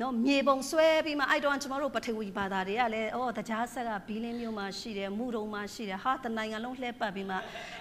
နော်မြေပုံဆွဲပြီးမှအဲ့တော့ကျွန်တော်တို့ပထဝီဘာသာတွေကလည်းအော်တရားဆက်ကဘီလင်းမျိုးမှာရှိတယ်မူတုံမှာရှိတယ်ဟာတနိုင်ငံလုံးလှည့်ပတ်ပြီးမှ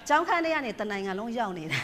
ကျောင်းခန်းထဲကနေတနိုင်ငံလုံးရောက်နေတယ်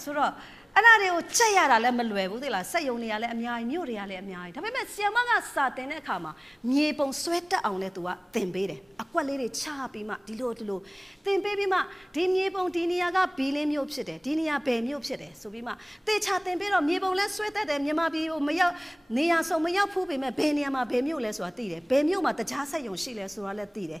ဆိုတော့ အဲ့ဒါတွေကိုချက်ရတာလည်းမလွယ်ဘူးသိလားစက်ယုံတွေကလည်းအများကြီးမြို့တွေကလည်းအများကြီးဒါပေမဲ့ဆီယမကစာတင်တဲ့အခါမှာမြေပုံဆွဲတက်အောင်လဲသူကသင်ပေးတယ်အကွက်လေးတွေချပြီးမှဒီလိုဒီလိုသင်ပေးပြီးမှဒီမြေပုံဒီနေရာကဘီလင်းမြို့ဖြစ်တယ်ဒီနေရာဘယ်မြို့ဖြစ်တယ်ဆိုပြီးမှတေချာသင်ပေးတော့မြေပုံလဲဆွဲတက်တယ်မြန်မာပြည်ကိုမရောက်နေရာဆုံးမရောက်ဖူးပေမဲ့ဘယ်နေရာမှာဘယ်မြို့လဲဆိုတာသိတယ်ဘယ်မြို့မှာတခြားဆက်ယုံရှိလဲဆိုတာလည်းသိတယ်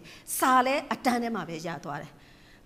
စာလဲအတန်းထဲမှာပဲရသွားတယ်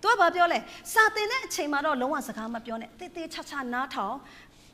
သူကဘာပြောလဲစာသင်တဲ့အချိန်မှာတော့လုံးဝစကားမပြောနဲ့တေးသေးချာချာနားထောင်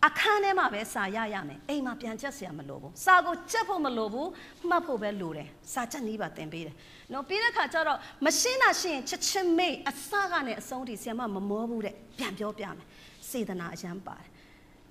အခန်းထဲမှာပဲစာရရမယ်အိမ်မှာပြန်ချက်เสียမလိုဘူးစာကိုချက်ဖို့မလိုဘူးမှတ်ဖို့ပဲလိုတယ်စာချက်နီးပါသင်ပေးတယ်နော်ပြီးတဲ့ခါကျတော့မရှင်းတာရှင်းချက်ချင်းမေးအစကနေအဆုံးထိဆရာမမမောဘူးတဲ့ပြန်ပြောပြမယ်စေတနာအရန်ပါတယ်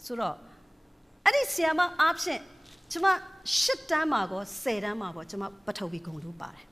ဆိုတော့အဲ့ဒီဆရာမအားဖြင့်ကျွန်မ၈တန်းမှာကော၁၀တန်းမှာကောကျွန်မပထဝီဂုံလို့ပါတယ်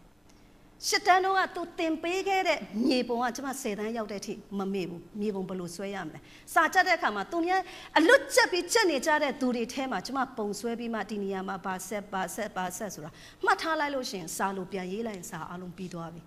ရှစ်တန်းတော့ကသူတင်ပေးခဲ့တဲ့မြေပုံကကျွန်မ10တန်းရောက်တဲ့အထိမမေ့ဘူးမြေပုံဘယ်လိုဆွဲရမလဲစာကြတဲ့အခါမှာသူများအလွတ်ကျက်ပြီးချက်နေကြတဲ့သူတွေထဲမှာကျွန်မပုံဆွဲပြီးမှဒီနေရာမှာဘာဆက်ဘာဆက်ဘာဆက်ဆိုတာမှတ်ထားလိုက်လို့ရှိရင်စာလို့ပြန်ရေးလိုက်ရင်စာအလုံးပြီးသွားပြီ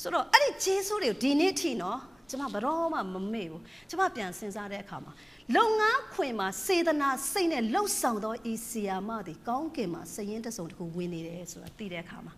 ဆိုတော့အဲ့ဒီဂျေဆုတွေကိုဒီနေ့ထိနော်ကျွန်မဘရောမှမမေ့ဘူးကျွန်မပြန်စဉ်းစားတဲ့အခါမှာလုပ်ငန်းခွင်မှာစေတနာစိတ်နဲ့လှုပ်ဆောင်သောဤဆီယာမသည်ကောင်းကင်မှာစရင်တစုံတစ်ခုဝင်နေတယ်ဆိုတာသိတဲ့အခါမှာ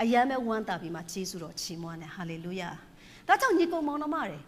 အယမ်းပဲဝမ်းသာပြီးမှဂျေစုတော်ချီးမွမ်းတယ်ဟာလေလုယာဒါကြောင့်ညီကောင်မောင်နှမတွေ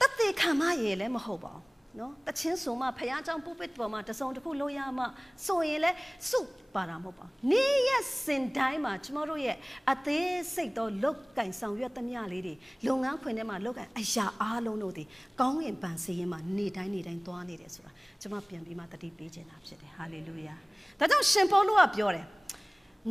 တသက်ခံမရည်လည်းမဟုတ်ပါဘူးနော်တချင်းဆိုမှဖះเจ้าပုပ္ပစ်ပေါ်မှာတစုံတစ်ခုလို့ရမှဆိုရင်လဲစုပါတာမဟုတ်ပါနေ့ရက်စင်တိုင်းမှာကျမတို့ရဲ့အသေးစိတ်သောလုတ်ကင်ဆောင်ရွက်သမျှလေးတွေလုပ်ငန်းခွင်ထဲမှာလုတ်ကင်အရာအားလုံးတို့ဒီကောင်းကင်ပန်စီရင်မှာနေ့တိုင်းနေ့တိုင်းသွားနေတယ်ဆိုတာကျမပြန်ပြီးမှတတိပေးခြင်းတာဖြစ်တယ်ဟာလေလုယာဒါကြောင့်ရှင်ပေါလုကပြောတယ်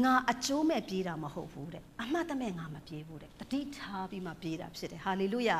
ငါအကျိုးမဲ့ပြေးတာမဟုတ်ဘူးတဲ့အမှတ်တမဲ့ငါမပြေးဘူးတဲ့တတိထားပြီးမှပြေးတာဖြစ်တယ်ဟာလေလုယာ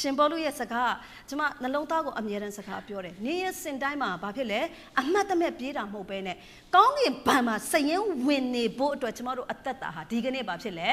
ရှင်ပေါလုရဲ့စကားကျွန်မနှလုံးသားကိုအမြဲတမ်းစကားပြောတယ်နေ့ရက်စင်တိုင်းမှာဘာဖြစ်လဲအမှတ်တမဲ့ပြေးတာမဟုတ်ဘဲနဲ့ကောင်းကင်ဘဏ်မှာစရင်ဝင်နေဖို့အတွက်ကျွန်မတို့အသက်တာဟာဒီကနေ့ဘာဖြစ်လဲ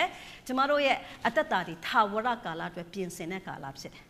ကျွန်မတို့ရဲ့အသက်တာဒီထာဝရကာလအတွက်ပြင်ဆင်တဲ့ကာလဖြစ်တယ်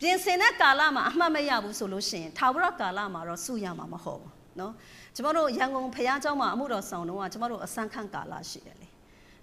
ပြင်ဆင်တဲ့ကာလမှာအမှတ်မရဘူးဆိုလို့ရှိရင်ထာဝရကာလမှာတော့စုရမှာမဟုတ်ဘူးနော် ကျမတို့ရန်ကုန်ဖရားကျောင်းမှာအမှုတော်ဆောင်တော့ကျမတို့အစမ်းခန့်ကာလရှိတယ်လေ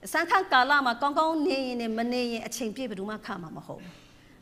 အစမ်းခန့်ကာလမှာကောင်းကောင်းနေရင်နဲ့မနေရင်အချိန်ပြည့်ဘယ်သူမှခါမှာမဟုတ်ဘူး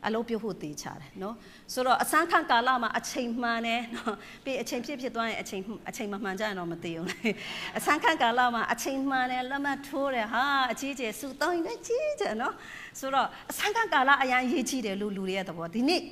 အလုပ်ပြုတ်ဖို့တေးချတယ်နော်ဆိုတော့အစမ်းခန့်ကာလမှာအချိန်မှန်တယ်နော်ပြီးအချိန်ပြည့်ဖြစ်သွားရင်အချိန်အချိန်မမှန်ကြရင်တော့မသိဘူးလေအစမ်းခန့်ကာလမှာအချိန်မှန်တယ်လက်မှတ်ထိုးတယ်ဟာအကြီးကျယ်စုတောင်းရင်ကြီးကျယ်နော်ဆိုတော့အစမ်းခန့်ကာလအရန်ရေးကြည့်တယ်လို့လူတွေရဲ့သဘောဒီနေ့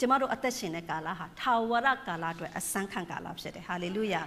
ကျမတို့အသက်ရှင်တဲ့ကာလဟာထာဝရကာလအတွက်အစမ်းခန့်ကာလဖြစ်တယ်ဟာလေလုယာ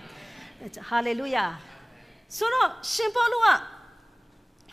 ဟာလေလုယာဆိုတော့ရှင်ပေါလုက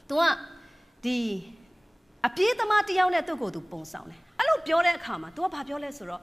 သူကဒီအပြေးသမားတယောက်နဲ့သူ့ကိုယ်သူပုံဆောင်တယ်အဲ့လိုပြောတဲ့အခါမှာ तू ကဘာပြောလဲဆိုတော့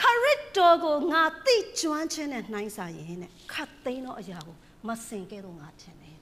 ခရစ်တော်ကိုငါသိကျွမ်းခြင်းနဲ့နှိုင်းစာရင်တဲ့ခတ်သိမ်းသောအရာကိုမစင်ကဲတော့ငါထင်တယ်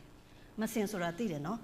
မစင်ဆိုတာသိတယ်နော်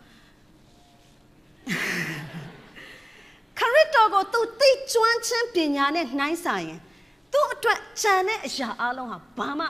ခရစ်တော်ကိုသူသိကျွမ်းခြင်းပညာနဲ့နှိုင်းစာရင်သူ့အတွက်ခြံတဲ့အရာအလုံးဟာဘာမှ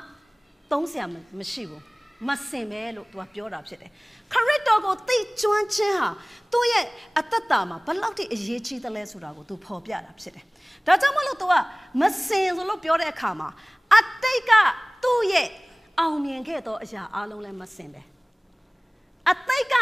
သုံးစရာမရှိဘူးမစင်ပဲလို့သူကပြောတာဖြစ်တယ်ခရစ်တော်ကိုသိကျွမ်းခြင်းဟာသူ့ရဲ့အသက်တာမှာဘလောက်ထိအရေးကြီးသလဲဆိုတာကိုသူဖော်ပြတာဖြစ်တယ်ဒါကြောင့်မလို့သူကမစင်ဆိုလို့ပြောတဲ့အခါမှာအတိတ်ကသူ့ရဲ့အောင်မြင်ခဲ့သောအရာအလုံးလည်းမစင်ပဲအတိတ်က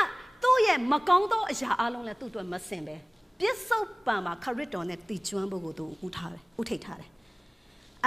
သူ့ရဲ့မကောင်းသောအရာအလုံးလည်းသူ့အတွက်မစင်ပဲပြစ္ဆုတ်ပံမှာခရစ်တော်နဲ့တည်ကျွမ်းဖို့ကိုသူဥထားတယ်ဥထိတ်ထားတယ်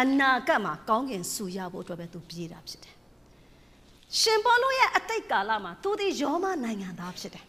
အနာဂတ်မှာကောင်းကင်ဆူရဖို့အတွက်ပဲသူပြေးတာဖြစ်တယ်ရှင်ပေါလုရဲ့အတိတ်ကာလမှာသူဒီယောမနိုင်ငံသားဖြစ်တယ်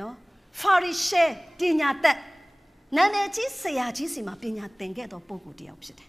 နော်ဖာရိရှဲပညာတတ်နာနေကြီးဆရာကြီးစီမှာပညာသင်ခဲ့သောပုဂ္ဂိုလ်တစ်ယောက်ဖြစ်တယ်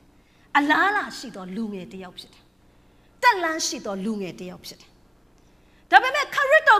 အလားလာရှိသောလူငယ်တစ်ယောက်ဖြစ်တယ်တက်လန်းရှိသောလူငယ်တစ်ယောက်ဖြစ်တယ်ဒါပေမဲ့ခရစ်တော်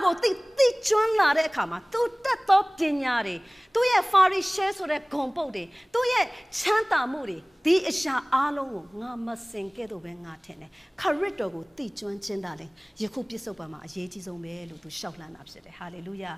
ကိုသိသိကျွမ်းလာတဲ့အခါမှာသူတက်သောပညာတွေသူ့ရဲ့ဖာရိရှဲဆိုတဲ့ဂုံပုတ်တွေသူ့ရဲ့ချမ်းသာမှုတွေဒီအရာအားလုံးကိုငါမစင်ခဲ့တော့ပဲငါထင်တယ်ခရစ်တော်ကိုသိကျွမ်းခြင်းတာလေယခုပြစ္ဆုတ်ပံမှာအရေးကြီးဆုံးပဲလို့သူရှောက်လှမ်းတာဖြစ်တယ်ဟာလေလုယာ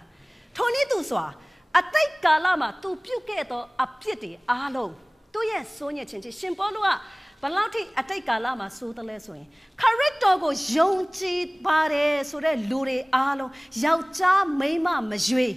ထိုနည်းသူစွာအတိတ်ကာလမှာသူပြုတ်ခဲ့သောအပြစ်တွေအားလုံးသူ့ရဲ့စိုးညစ်ခြင်းချင်းရှင်ပေါလုက ဘလောက်ထိအတိတ်ကာလမှာစိုးတယ်လဲဆိုရင်ခရစ်တော်ကိုယုံကြည်ပါတယ်ဆိုတဲ့လူတွေအားလုံးယောက်ျားမိန်းမမရွေး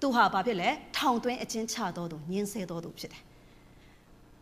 သူဟာဘာဖြစ်လဲထောင်သွင်းအချင်းချတော်သူညင်းဆဲတော်သူဖြစ်တယ်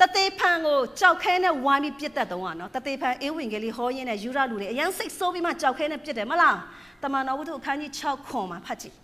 တသေးဖန်ကိုကြောက်ခဲနဲ့ဝိုင်းပြီးပြစ်တတ်တော့ကနော်တသေးဖန်အေးဝင်ကလေးဟောရင်းနဲ့ယူရလူတွေအရင်စိတ်ဆိုးပြီးမှကြောက်ခဲနဲ့ပြစ်တယ်မလားတမန်တော်ဝတ္ထုအခန်းကြီး6ခွန်မှာဖတ်ကြည့်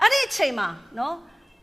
အဲ့ဒီအချိန်မှာနော်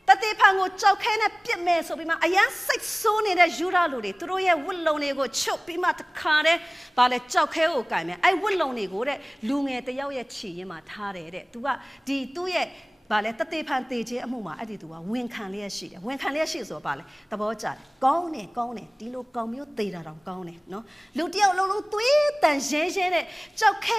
တတိဖန်ကိုကြောက်ခဲနဲ့ပြစ်မယ်ဆိုပြီးမှအရန်စိတ်ဆိုးနေတဲ့ယူရလူတွေသူတို့ရဲ့ဝတ်လုံတွေကိုချုပ်ပြီးမှတခါတည်းဗာလဲကြောက်ခဲကိုကင်မယ်အဲ့ဝတ်လုံတွေကိုတဲ့လူငယ်တယောက်ရဲ့ခြေရင်းမှာထားတယ်တဲ့သူကဒီသူ့ရဲ့ ဗာလဲတသေးဖန်တေခြင်းအမှုမှာအဲ့ဒီသူကဝန်ခံလျက်ရှိတယ်ဝန်ခံလျက်ရှိဆိုတော့ဗာလဲသဘောကျတယ်ကောင်းတယ်ကောင်းတယ်ဒီလိုကောင်းမျိုးသေးတာတော့ကောင်းတယ်နော်လူတယောက်လုံးလုံးသွေးတန်ရဲရဲတဲ့ကြောက်ခဲ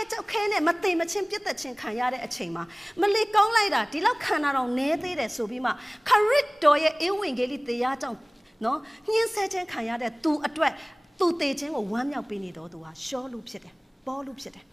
ကြောက်ခဲနဲ့မသိမချင်းပြစ်သက်ချင်းခံရတဲ့အချိန်မှာမလီကောင်းလိုက်တာဒီလောက်ခံတာတော့နဲသေးတယ်ဆိုပြီးမှခရစ်တော်ရဲ့အေဝံဂေလိတရားကြောင့်နော်ညှင်းဆဲခြင်းခံရတဲ့သူအတွက်သူတည်ခြင်းကိုဝမ်းမြောက်ပေးနေတော့သူဟာရှောလူဖြစ်တယ်ပေါ်လူဖြစ်တယ်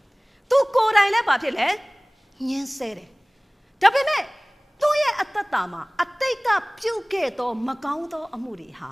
သူကိုယ်တိုင်လည်းဘာဖြစ်လဲညှင်းဆဲတယ် ဒါပေမဲ့သူ့ရဲ့အသက်တာမှာအတိတ်ကပြုတ်ခဲ့သော မကောင်းသောအမှုတွေဟာ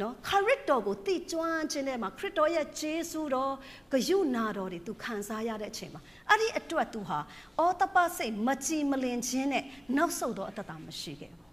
နော်ခရစ်တော်ကိုသိကျွမ်းခြင်းနဲ့မှာခရစ်တော်ရဲ့ဂျေစုတော်ဂယုနာတော်တွေသူခံစားရတဲ့အချိန်မှာအဲ့ဒီအတွက်သူဟာအောတပစိတ်မကြည်မလင်ခြင်းနဲ့နောက်ဆုတ်သောအသက်တာမရှိခဲ့ဘူး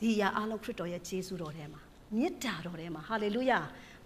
ဒီရာအလုံးခရစ်တော်ရဲ့ဂျေစုတော်ထဲမှာမေတ္တာတော်ထဲမှာဟာလေလုယာ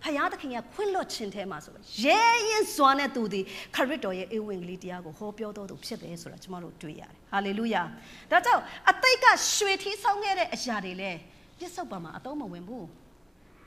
ဖယားသခင်ကခွင့်လွှတ်ခြင်းထဲမှာဆိုရဲရင်စွာနဲ့သူဒီခရစ်တော်ရဲ့ဧဝံဂေလိတရားကိုဟောပြောတော်သူဖြစ်တယ်ဆိုတာကျွန်တော်တို့တွေ့ရတယ်ဟာလေလုယာဒါကြောင့်အတိတ်ကရွှေထီးဆောင်ခဲ့တဲ့အရာတွေလည်းပြစ္ဆုတ်ပါမှာအတော့မဝင်ဘူး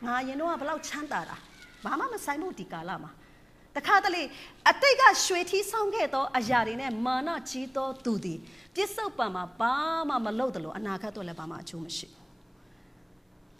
ငါရင်တော့ကဘလောက်ချမ်းသာတာဘာမှမဆိုင်ဘူးဒီကာလမှာတခါတလေအတိတ်ကရွှေထီးဆောင်ခဲ့သောအရာတွေနဲ့မာနကြီးသောသူသည်ပြစ္ဆုတ်ပံမှာဘာမှမလုပ်တယ်လို့အနာဂတ်တော့လည်းဘာမှအကျိုးမရှိဘူး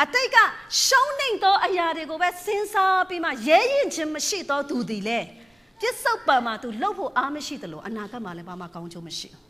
အတိတ်ကရှုံးနိမ့်သောအရာတွေကိုပဲစဉ်းစားပြီးမှရဲရင်ခြင်းမရှိသောသူသည်လေပြစ္ဆုတ်ပံမှာသူလှုပ်ဖို့အားမရှိတယ်လို့အနာဂတ်မှာလည်းဘာမှကောင်းကျိုးမရှိဘူး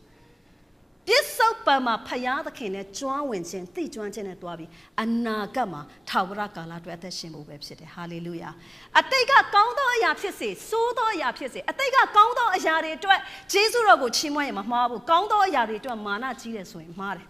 ပြစ္ဆုတ်ပံမှာဖယားသခင်နဲ့ကျွမ်းဝင်ခြင်းသိကျွမ်းခြင်းနဲ့တွားပြီးအနာဂတ်မှာထာဝရကာလအတွက်အသက်ရှင်ဖို့ပဲဖြစ်တယ်ဟာလေလုယာအတိတ်ကကောင်းသောအရာဖြစ်စေဆိုးသောအရာဖြစ်စေအတိတ်ကကောင်းသောအရာတွေအတွက်ဂျေဇုတော်ကိုချီးမွမ်းရင်မမှားဘူးကောင်းသောအရာတွေအတွက်မာနကြီးတယ်ဆိုရင်မှားတယ်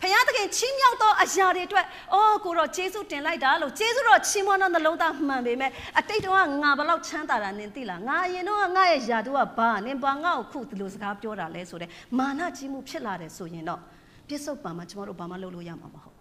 ဖခင်သခင်ချီးမြှောက်သောအရာတွေအတွက်အော်ကိုတော့ကျေးဇူးတင်လိုက်တာလို့ကျေးဇူးတော်ချီးမွမ်းသောနှလုံးသားမှန်ပေမဲ့အတိတ်တော့ငါဘလောက်ချမ်းသာတာနင်သိလားငါအရင်တော့ငါရဲ့ယာတို့ကဘာနင်ဘာငါ့ကိုခုဒီလိုစကားပြောတာလဲဆိုတဲ့မာနကြီးမှုဖြစ်လာတယ်ဆိုရင်တော့ပြစ္ဆုတ်ပံမှာကျမတို့ဘာမှလုပ်လို့ရမှာမဟုတ်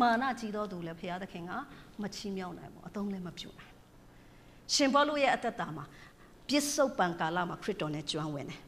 မာနကြီးသောသူလည်းဖခင်သခင်ကမချီးမြှောက်နိုင်ဘူးအသုံးလည်းမပြုနိုင်ရှင်ဘောလုရဲ့အသက်တာမှာပြစ္ဆုတ်ပံကာလမှာခရစ်တော်နဲ့ကျွမ်းဝင်တယ်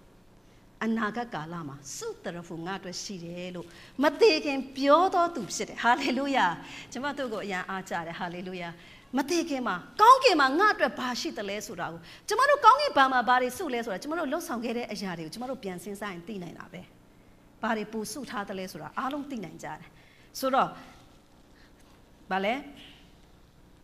အနာဂတ်ကာလမှာစုတရဖူငါအတွက်ရှိတယ်လို့မသေးခင်ပြောတော်သူဖြစ်တယ်ဟာလေလုယာကျွန်မတို့ကိုအရန်အားကြတယ်ဟာလေလုယာမသေးခင်မှာကောင်းကင်မှာငါအတွက်ဘာရှိတယ်လဲဆိုတာကိုကျွန်မတို့ကောင်းကင်ဘာမှာဘာတွေစုလဲဆိုတာကျွန်မတို့လှုပ်ဆောင်ခဲ့တဲ့အရာတွေကိုကျွန်မတို့ပြန်စဉ်းစားရင်သိနိုင်တာပဲဘာတွေပူစုထားတယ်လဲဆိုတာအားလုံးသိနိုင်ကြတယ်ဆိုတော့ဘာလဲ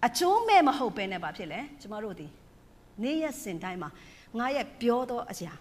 အကျိုးမဲ့မဟုတ်ပဲနဲ့ဘာဖြစ်လဲကျွန်မတို့ဒီနေ့ရက်စဉ်တိုင်းမှာငါရဲ့ပြောသောအရာ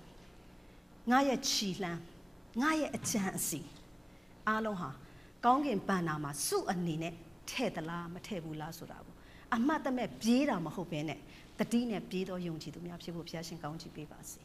ငါရဲ့ခြီလှမ်းငါရဲ့အကြံအစီအားလုံးဟာကောင်းကင်ပန်နာမှာစုအနေနဲ့ထဲ့သလားမထဲ့ဘူးလားဆိုတာကိုအမှတ်တမဲ့ပြေးတာမဟုတ်ဘဲနဲ့တတိနဲ့ပြေးတော့ယုံကြည်သူများဖြစ်ဖို့ဘုရားရှင်ကောင်းချီးပေးပါစေ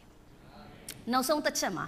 နောက်ဆုံးတစ်ချက်မှာ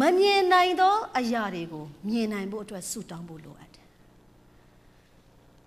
မမြင်နိုင်သောအရာတွေကိုမြင်နိုင်ဖို့အတွက်ဆုတောင်းဖို့လိုအပ်တယ်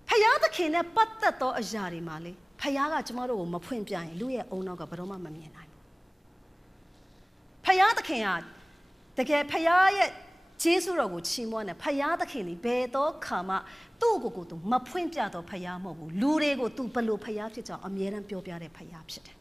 ဖယားသခင်နဲ့ပတ်သက်သောအရာတွေမှာလေဖယားကကျမတို့ကိုမဖွင့်ပြရင်လူရဲ့အုံနောက်ကဘယ်တော့မှမမြင်နိုင်ဘူး ဖယားသခင်ကတကယ်ဖယားရဲ့ဂျေစုတော်ကိုချီးမွမ်းတယ်ဖယားသခင်ဒီဘယ်တော့ခါမှသူ့ကိုယ်ကိုသူမဖွင့်ပြတော့ဖယားမဟုတ်ဘူးလူတွေကိုသူဘလို့ဖယားဖြစ်ကြောင်းအမြဲတမ်းပြောပြတဲ့ဖယားဖြစ်တယ်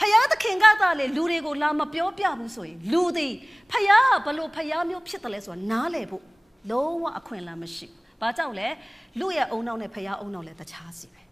ဖယားသခင်ကသာလေလူတွေကိုလာမပြောပြဘူးဆိုရင်လူတွေဖယားကဘလို့ဖယားမျိုးဖြစ်တယ်လဲဆိုတာနားလည်ဖို့လုံးဝအခွင့်အလမ်းမရှိဘူး။ဘာကြောင့်လဲလူရဲ့အုံနောက်နဲ့ဖယားအုံနောက်လည်းတခြားစီပဲ။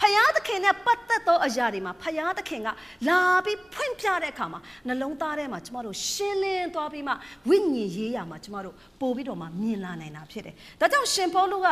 ဖယားသခင်နဲ့ပတ်သက်သောအရာတွေမှာဖယားသခင်ကလာပြီးဖွင့်ပြတဲ့အခါမှာနှလုံးသားထဲမှာကျမတို့ရှင်းလင်းသွားပြီးမှဝိညာဉ်ရေးရမှာကျမတို့ပို့ပြီးတော့မှမြင်လာနိုင်တာဖြစ်တယ်။ဒါကြောင့်ရှင်ပေါလုက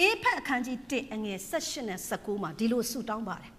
အေဖက်အခန်းကြီး1အငယ်16နဲ့19မှာဒီလိုဆုတောင်းပါတယ်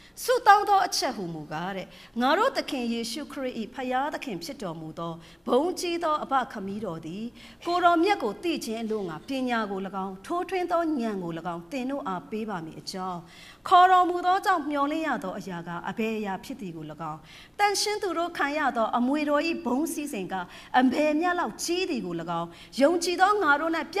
ဆုတောင်းသောအချက်ဟူမူကားတဲ့ငါတို့သခင်ယေရှုခရစ်၏ဖယားသခင်ဖြစ်တော်မူသောဘုံကြီးသောအဘခမည်းတော်သည်ကိုတော်မြတ်ကိုသိခြင်းလို့ငါပညာကို၎င်းထိုးထွင်းသောဉာဏ်ကို၎င်းသင်တို့အားပေးပါမည်အကြောင်းခေါ်တော်မူသောကြောင့်မျှော်လင့်ရသောအရာကအဘယ်အရာဖြစ်သည်ကို၎င်းတန်ရှင်းသူတို့ခံရသောအမွေတော်၏ဘုံစည်းစိမ်ကအဘယ်မျှလောက်ကြီးသည်ကို၎င်းယုံကြည်သောငါတို့၌ပြ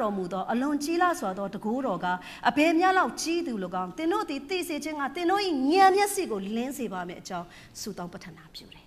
တော်မူသောအလွန်ကြီးလာစွာသောတကူတော်ကအဘယ်မျှလောက်ကြီးသူ၎င်းသင်တို့သည်သိစေခြင်းကသင်တို့၏ဉာဏ်မျက်စိကိုလင်းစေပါမယ်အကြောင်းဆုတောင်းပတ္ထနာပြုတယ်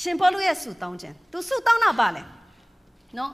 ရှင်ပေါလုရဲ့ဆုတောင်းခြင်းသူဆုတောင်းတာပါလေနော်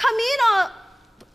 ခမီးတော်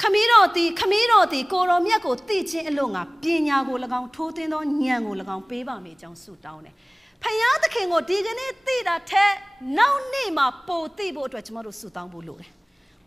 ခမီးတော်သည်ခမီးတော်သည်ကိုရောမြတ်ကိုသိခြင်းအလို့ငါပညာကို၎င်းထိုးသင်းသောဉာဏ်ကို၎င်းပေးပါမယ်အကြောင်းဆုတောင်းတယ်ဖယားသခင်ကိုဒီကနေ့သိတာထက်နောက်နေ့မှာပိုသိဖို့အတွက်ကျွန်တော်တို့ဆုတောင်းဖို့လိုတယ်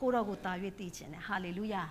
ကိုတော်ကိုတာ၍သိခြင်းနဲ့ဟာလေလုယာ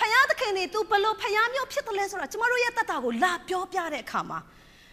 ဖယားသခင်နေသူဘလို့ဖယားမျိုးဖြစ်တယ်လဲဆိုတာကျွန်တော်တို့ရဲ့တတ်တာကိုလာပြောပြတဲ့အခါမှာ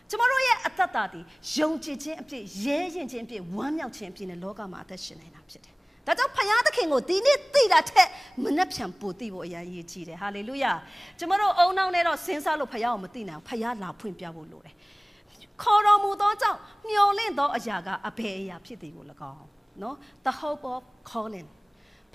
ကျွန်တော်တို့ရဲ့အသက်တာဒီယုံကြည်ခြင်းအပြည့်ရဲရင်ခြင်းအပြည့်ဝမ်းမြောက်ခြင်းအပြည့်နဲ့လောကမှာအသက်ရှင်နေတာဖြစ်တယ်။ဒါကြောင့်ဖယားသခင်ကိုဒီနေ့သိတာထက်မနှက်ဖြန်ပို့သိဖို့အရာရည်ကြီးတယ်။ဟာလေလုယာ။ကျွန်တော်တို့အုံနောက်နဲ့တော့စဉ်းစားလို့ဖယားကိုမသိနိုင်ဘူး။ဖယားလာဖွင့်ပြဖို့လိုတယ်။ခေါ်တော်မူသောကြောင့်မျော်လင့်သောအရာကအဘယ်အရာဖြစ်သည်ကို၎င်းနော် the hope of calling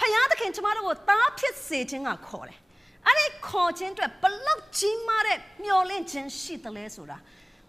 ဖယားသခင်ကျွန်တော်တို့ကိုသားဖြစ်စေခြင်းကခေါ်တယ်။ အဲ့ဒီခေါ်ခြင်းအတွက်ဘလောက်ကြီးမားတဲ့မျော်လင့်ခြင်းရှိတယ်လဲဆိုတာ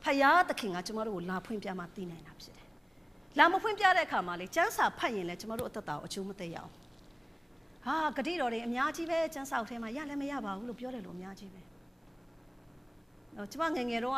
ဖယားသခင်ကကျမတို့ကိုလာဖွင့်ပြမှသိနိုင်တာဖြစ်တယ်။လာမဖွင့်ပြတဲ့အခါမှာလေကျမ်းစာဖတ်ရင်လည်းကျမတို့အသက်တာကိုအကျိုးမသိရအောင်။ဟာဂတိတော်တွေအများကြီးပဲကျမ်းစာထဲမှာရလည်းမရပါဘူးလို့ပြောတယ်လို့အများကြီးပဲ။တော့ကျမငယ်ငယ်တော့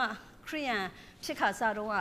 ခရိယန်ဖြစ်ခါစားတော့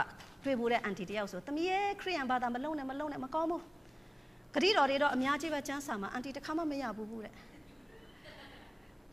တွေ့ဖို့တဲ့အန်တီတယောက်ဆိုတမီးရဲ့ခရိယန်ဘာသာမလုံးနဲ့မလုံးနဲ့မကောင်းဘူး။ဂတိတော်တွေတော့အများကြီးပဲကျမ်းစာမှာအန်တီတစ်ခါမှမရဘူးဘူးတဲ့။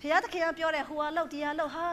ဖခင်တခင်ကပြောတယ်ဟိုဟာလောက်ဒီဟာလောက်ဟာ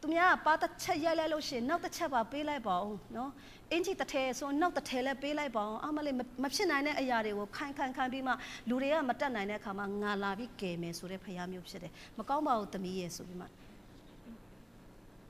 သူများကပါတစ်ချက်ရိုက်လိုက်လို့ရှိရင်နောက်တစ်ချက်ပါပေးလိုက်ပါအောင်နော်အင်ဂျီတစ်ထဲဆိုနောက်တစ်ထဲလည်းပေးလိုက်ပါအောင်အမလေးမဖြစ်နိုင်တဲ့အရာတွေကိုခိုင်ခိုင်ခိုင်ပြီးမှလူတွေကမတက်နိုင်တဲ့အခါမှာငါလာပြီးကယ်မယ်ဆိုတဲ့ဖရားမျိုးဖြစ်တယ်မကောင်းပါဘူးသမီးရဲ့ဆိုပြီးမှ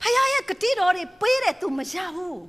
ဖရားရဲ့ဂတိတော်တွေပေးတယ်သူမရဘူး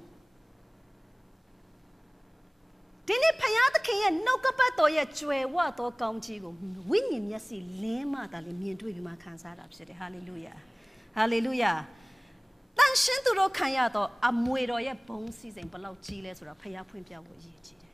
ဒီနေ့ဖယားသခင်ရဲ့နှုတ်ကပတ်တော်ရဲ့ကြွယ်ဝသောကောင်းကြီးကိုဝိညာဉ်မျက်စိလင်းမှသာလေမြင်တွေ့ပြီးမှခံစားတာဖြစ်တယ်ဟာလေလုယာဟာလေလုယာတန်ရှင်းသူတို့ခံရတော့အမွေတော်ရဲ့ဘုံစည်းစိမ်ဘလောက်ကြီးလဲဆိုတာဖယားဖွင့်ပြဖို့ရည်ကြီးတယ်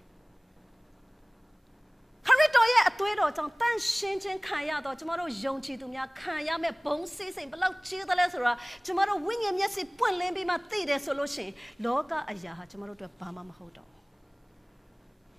ခရစ်တော်ရဲ့အသွေးတော်ကြောင့်တန်ရှင်းခြင်းခံရတော့ကျမတို့ယုံကြည်သူများခံရမဲ့ဘုံစည်းစိမ်ဘလောက်ကြီးသလဲဆိုတာကျမတို့ဝိညာဉ်မျက်စိပွင့်လင်းပြီးမှသိတယ်ဆိုလို့ရှိရင်လောကအရာဟာကျမတို့အတွက်ဘာမှမဟုတ်တော့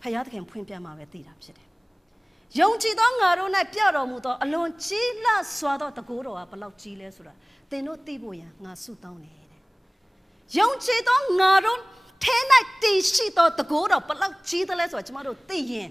ဖယားသခင်ဖွင့်ပြမှာပဲသိတာဖြစ်တယ်။ယုံကြည်သောငါတို့၌ပြတော်မူသောအလွန်ကြီးလစွာသောတကူတော်ကဘလောက်ကြီးလဲဆိုတာသင်တို့သိဖို့ရန်ငါဆုတောင်းတယ်တဲ့။ယုံကြည်သောငါတို့ထဲ၌တည်ရှိသောတကူတော်ဘလောက်ကြီးသလဲဆိုတာကျမတို့သိရင်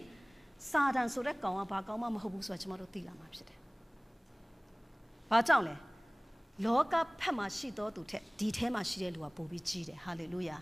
စာတန်ဆိုတဲ့ကောင်ကဘာကောင်မှမဟုတ်ဘူးဆိုတာကျမတို့သိလာမှာဖြစ်တယ်။ဘာကြောင့်လဲ။လောကဖက်မှာရှိသောသူထက်ဒီထဲမှာရှိတဲ့လူကပိုပြီးကြီးတယ်။ဟာလေလုယာ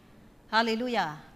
။ဟာလေလုယာ။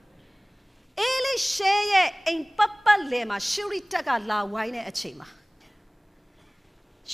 အေလိရှဲရဲ့အိမ်ပတ်ပတ်လည်မှာရှုရိတက်ကလာဝိုင်းတဲ့အချိန်မှာ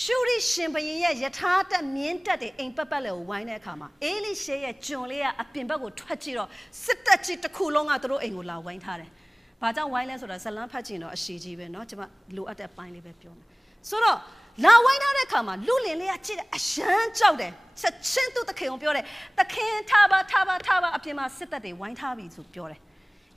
ရှုရိရှင်ဘရင်ရဲ့ယထာတက်မြင်းတက်တဲ့အိမ်ပတ်ပတ်လည်ကိုဝိုင်းတဲ့အခါမှာအေလိရှဲရဲ့ကျွန်လေးကအပြင်ဘက်ကိုထွက်ကြည့်တော့စစ်တက်ကြီးတစ်ခုလုံးကသူတို့အိမ်ကိုလာဝိုင်းထားတယ်။ဘာကြောင့်ဝိုင်းလဲဆိုတာဇလန်းဖတ်ချင်တော့အရှိကြီးပဲเนาะကျွန်မလိုအပ်တဲ့ပိုင်းလေးပဲပြောမယ်။ဆိုတော့လာဝိုင်းထားတဲ့အခါမှာလူလင်လေးကကြည့်တယ်အယမ်းကြောက်တယ်ချက်ချင်းသူ့တခင်ကိုပြောတယ်တခင်ထားပါထားပါထားပါအပြင်မှာစစ်တပ်တွေဝိုင်းထားပြီဆိုပြောတယ်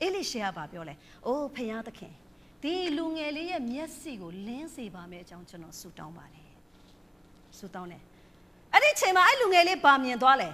အေလိရှေကဘာပြောလဲ။အိုးဖယားသခင်ဒီလူငယ်လေးရဲ့မျက်စိကိုလင်းစေပါမယ်အကြောင်းကျွန်တော်ဆုတောင်းပါတယ်။ဆုတောင်းတယ်။အဲ့ဒီချိန်မှာအဲ့လူငယ်လေးဘာမြင်သွားလဲ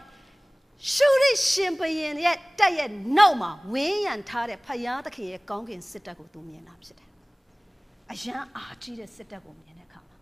။ရှုရိရှင်ဘရင်ရဲ့တက်ရဲ့နောက်မှာဝင်းရံထားတဲ့ဖယားသခင်ရဲ့ကောင်းကင်စစ်တပ်ကိုသူမြင်တာဖြစ်တယ်။အယံအားကြီးတဲ့စစ်တပ်ကိုမြင်တဲ့အခါမှာ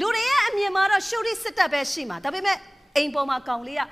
လူတွေရဲ့အမြင်မှာတော့ရှုရိစစ်တပ်ပဲရှိမှာဒါပေမဲ့အိမ်ပေါ်မှာကောင်လေးက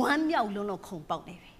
ဝမ်းမြောက်လွန်းလို့ခုန်ပေါက်နေပြီ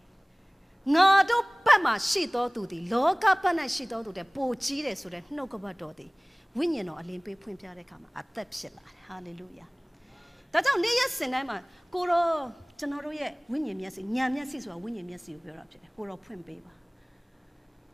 ငါတို့ဘက်မှာရှိသောသူသည်လောကဘက်၌ရှိသောသူတဲ့ပိုကြီးတယ်ဆိုတဲ့နှုတ်ကပတ်တော်သည်ဝိညာဉ်တော်အလင်းပေးဖွင့်ပြတဲ့အခါမှာအသက်ဖြစ်လာတယ်ဟာလေလုယာဒါကြောင့်နေ့ရက်စဉ်တိုင်းမှာကိုရောကျွန်တော်တို့ရဲ့ဝိညာဉ်မျက်စိညာမျက်စိဆိုတာဝိညာဉ်မျက်စိကိုပြောတာဖြစ်တယ်ကိုရောဖွင့်ပေးပါ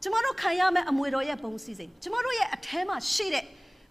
ကျမတို့ခံရမယ့်အမွေတော်ရဲ့ဘုံစည်းစိမ်ကျမတို့ရဲ့အထဲမှာရှိတဲ့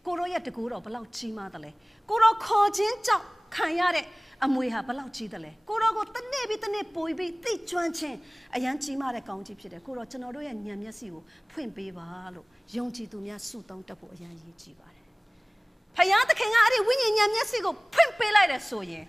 ကိုရောရဲ့တကူတော်ဘလောက်ကြီးမားတယ်လဲကိုရောခေါ်ခြင်းကြောင့်ခံရတဲ့ အမွေဟာဘလောက်ကြီးတယ်လဲကိုရောကိုတနေ့ပြီးတနေ့ပိုပြီးသိကျွမ်းခြင်းအရန်ကြီးမားတဲ့ကောင်းကြီးဖြစ်တယ်ကိုရောကျွန်တော်တို့ရဲ့ဉာဏ်မျက်စိကိုဖွင့်ပေးပါလို့ယုံကြည်သူများဆုတောင်းတတ်ဖို့အရန်ရည်ကြည်ပါတယ်ဖယားသခင်ကအဲ့ဒီဝိညာဉ်ဉာဏ်မျက်စိကိုဖွင့်ပေးလိုက်တယ်ဆိုရင်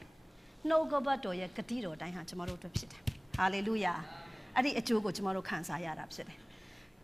နှုတ်ကပတ်တော်ရဲ့ဂတိတော်တိုင်းဟာကျွန်တော်တို့အတွက်ဖြစ်တယ်ဟာလေလုယာအဲ့ဒီအကျိုးကိုကျွန်တော်တို့ခံစားရတာဖြစ်တယ်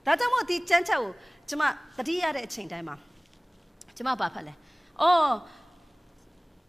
ဒါကြောင့်မို့ဒီကျမ်းချက်ကိုကျွန်မတတိရတဲ့အချိန်တိုင်းမှာကျွန်မဘာဖတ်လဲအော်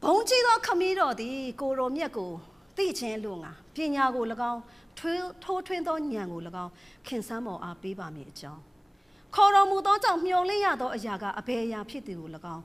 ဘုံကြီးသောခမည်းတော်သည်ကိုရောမြတ်ကိုသိခြင်းလို့ငါပညာကို၎င်းထွေးထိုးထွင်းသောဉာဏ်ကို၎င်းခင်ဆန်းမော်အားပေးပါမည်အကြောင်းခေါ်တော်မူသောကြောင့်မျှော်လင့်ရသောအရာကအဘယ်အရာဖြစ်သည်ကို၎င်း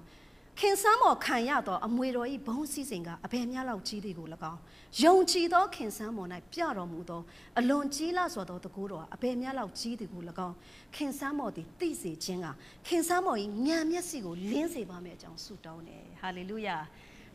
ခင်ဆန်းမော်ခံရသောအမွေတော်၏ဘုံစည်းစိမ်ကအဘယ်များလောက်ကြီးသည်ကို၎င်းယုံကြည်သောခင်ဆန်းမော်၌ပြတော်မူသောအလွန်ကြီးလာစွာသောတကူတော်အဘယ်များလောက်ကြီးသည်ကို၎င်းခင်ဆန်းမော်သည်သိစေခြင်းကခင်ဆန်းမော်၏ဉာဏ်မျက်စိကိုလင်းစေပါမယ်အကြောင်းဆုတောင်းတယ်ဟာလေလုယာ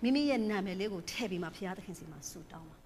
မိမိရဲ့နာမည်လေးကိုထည့်ပြီးမှဘုရားသခင်စီမှာဆုတောင်းပါ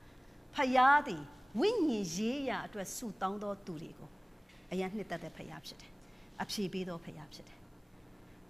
ဖယားသည်ဝိညာဉ်ရေးရာအတွက်ဆုတောင်းသောသူတွေကိုအရင်နှစ်သက်တဲ့ဖယားဖြစ်တယ်အဖြေပေးသောဖယားဖြစ်တယ်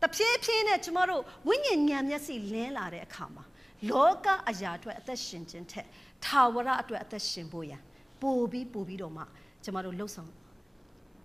တဖြည်းဖြည်းနဲ့ကျမတို့ဝိညာဉ်ဉာဏ်မျက်စိလင်းလာတဲ့အခါမှာလောကအရာအတွက်အသက်ရှင်ခြင်းထက်ထာဝရအတွက်အသက်ရှင်ဖို့ရန်ပိုပြီးပိုပြီးတော့မှကျမတို့လှုပ်ဆောင်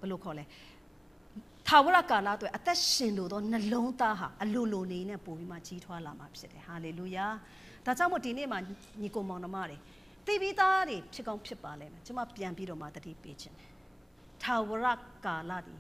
ဘယ်လိုခေါ်လဲ ထာဝရကာလအတွက်အသက်ရှင်လို့သောနှလုံးသားဟာအလိုလိုနေနဲ့ပိုပြီးမှကြီးထွားလာမှာဖြစ်တယ်ဟာလေလုယာဒါကြောင့်မို့ဒီနေ့မှာညီကိုမောင်နှမတွေသိပြီးသားတွေဖြစ်ကောင်းဖြစ်ပါလိမ့်မယ်ကျွန်မပြန်ပြီးတော့မှတတိပေးခြင်းတယ်ထာဝရကာလဒီ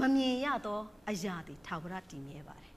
မမြင်ရသောအရာတွေထာဝရတည်မြဲပါတယ်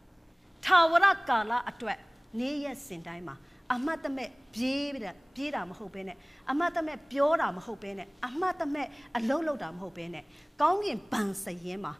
ထာဝရကာလအတွက်နေ့ရက်စဉ်တိုင်းမှာအမတ်တမဲ့ပြေးပြပြေးတာမဟုတ်ဘဲနဲ့အမတ်တမဲ့ပြောတာမဟုတ်ဘဲနဲ့အမတ်တမဲ့အလုံးလုံးတာမဟုတ်ဘဲနဲ့ကောင်းကင်ဘန်စရင်မှာ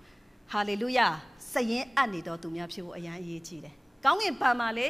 ဟာလေလုယာစရင်အပ်နေတော်သူများဖြစ်ဖို့အရန်အရေးကြီးတယ်ကောင်းကင်ဘန်မှာလေ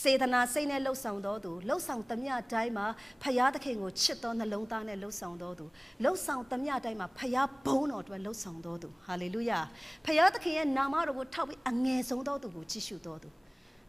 စေတနာစိတ်နဲ့လှုပ်ဆောင်တော်သူလှုပ်ဆောင်သမျှတိုင်းမှာဖယားသခင်ကိုချစ်တော်နှလုံးသားနဲ့လှုပ်ဆောင်တော်သူလှုပ်ဆောင်သမျှတိုင်းမှာဖယားဘုန်းတော်အတွက်လှုပ်ဆောင်တော်သူဟာလေလုယာဖယားသခင်ရဲ့နာမတော်ကိုထောက်ပြီးအငယ်ဆုံးတော်သူကိုကြည့်ရှုတော်သူ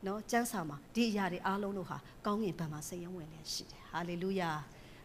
နော်ကျမ်းစာမှာဒီအရာတွေအားလုံးတို့ဟာကောင်းကင်ဘန်မှာစိတ်ရဝင်နေရှိတယ်ဟာလေလုယာ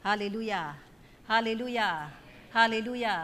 ဟာလေလုယာဟာလေလုယာဟာလေလုယာ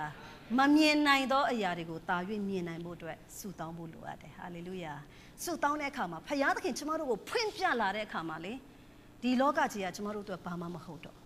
မမြင်နိုင်သောအရာတွေကိုတာ၍မြင်နိုင်ဖို့အတွက်ဆုတောင်းဖို့လိုအပ်တယ်ဟာလေလုယာဆုတောင်းတဲ့အခါမှာဖခင်သခင်ကျမတို့ကိုဖွင့်ပြလာတဲ့အခါမှာလေဒီလောကကြီးကကျမတို့အတွက်ဘာမှမဟုတ်တော့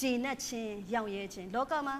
ဂျင်းနဲ့ချင်းရောက်ရဲချင်းလောကမှာ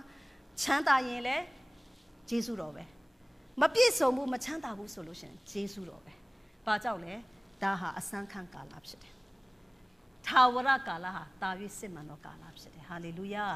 ချမ်းသာရင်လည်းဂျေစုတော်ပဲမပြည့်စုံဘူးမချမ်းသာဘူးဆိုလို့ရှိရင်ဂျေစုတော်ပဲဘာကြောင့်လဲဒါဟာအစမ်းခံကာလဖြစ်တယ်ထာဝရကာလဟာတာ၍စစ်မှန်သောကာလဖြစ်တယ်ဟာလေလုယာ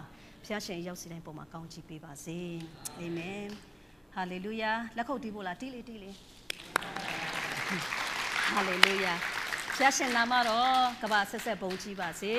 ဖျားရှင်ရောက်စီတိုင်းပုံမှာကောင်းချီးပေးပါစေအာမင်ဟာလေလုယာလက်ခုပ်တီးဖို့လားတီးလေးတီးလေးဟာလေလုယာဖျားရှင်နာမတော်ကဘာဆက်ဆက်ဘုံကြီးပါစေ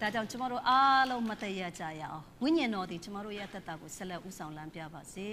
ဒါကြောင့်ကျမတို့အားလုံးမတည့်ရကြရအောင်ဝိညာဉ်တော်ဒီကျမတို့ရဲ့တက်တာကိုဆက်လက်ဥဆောင်လမ်းပြပါစေ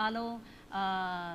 အားလုံးအာ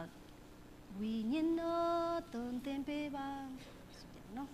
ဝိညာဉ်တော်တုန်တင်ပေးပါနော်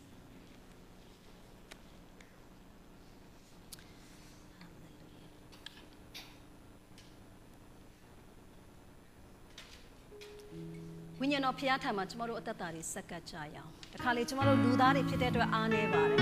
ဝိညာဉ်တော်ဖျားထံမှာကျမတို့အသက်တာတွေစက္ကပ်ကြရအောင်တခါလေကျမတို့လူသားတွေဖြစ်တဲ့အတွက်အားနေပါတယ်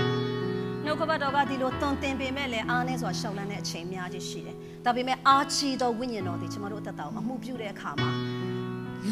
နှုတ်ကပတ်တော်ကဒီလိုတွန်တင်ပေမဲ့လည်းအားနေစွာရှောက်လန်းတဲ့အချိန်များကြီးရှိတယ်ဒါပေမဲ့အားချီသောဝိညာဉ်တော်တွေကျမတို့အသက်တာကိုအမှုပြုတဲ့အခါမှာ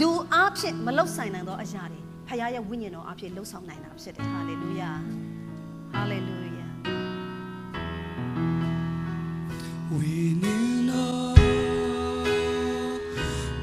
လူအားဖြင့်မလောက်ဆိုင်နိုင်သောအရာတွေဖခင်ရဲ့ဝိညာဉ်တော်အားဖြင့်လှုပ်ဆောင်နိုင်တာဖြစ်တယ်ဟာလေလုယာဟာလေလုယာဝိညာဉ်တော်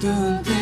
တွန်တင်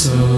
ဆို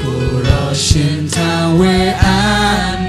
ကိုရောရှင်ထံဝဲအ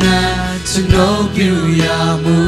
နာကျွန်တော်ပြုရမှု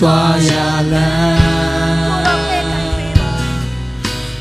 သွားရလမ်း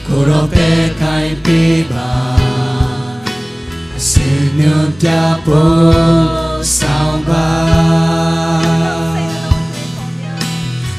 ကိုရောပဲခိုင်ပေးပါကိုယ်တော်ပဲခိုင်ပေးပါအစင်ညွန်ပြဖို့ဆောင်ပါ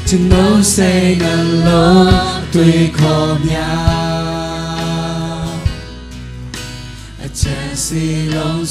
ကျွန်တော်စိတ်နှလုံးတွေ့ခေါ်များ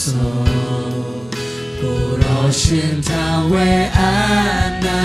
လုံးစုံကိုယ်တော်ရှင်ထံဝဲအနာ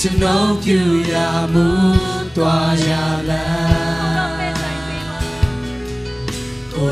ကျွန်တော်ပြုရမှုတွားရလမ်းကို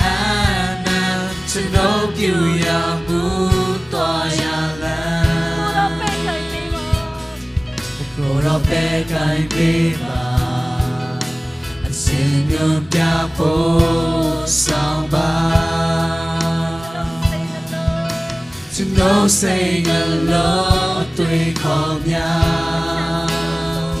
စိတ်နှလုံးတွေ့ခေါ်များ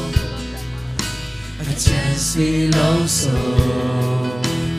အချမ်းစီလုံးစုံ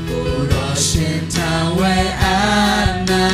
ကိုယ်တော်ရှင်ထံဝဲအနာ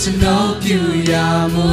ကျွန်တော်ပြုရမှု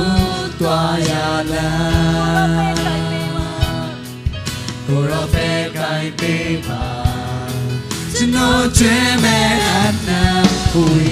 တွားရလမ်းကိုယ်တော်ပဲကိုင်ပေးပါကျွန်တော်ကျွဲမဲ့အနာဝိ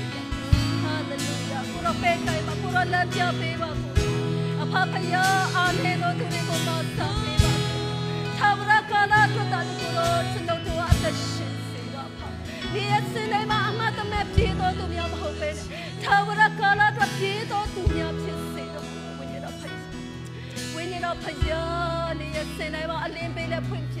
ဒီအစင်းတိုင်းမှာအမတ်တမဲ့ပြေတော်သူများမဟုတ်ပဲနဲ့။သာဝရကာလအတွက်ပြေတော်သူများဖြစ်စေတော်မူဝိညာဉ်တော်ဖတ်။ဝိညာဉ်တော်ဖယားနေရစင်တိုင်းမှာအလင်းပေးလက်ဖွင့်ပြ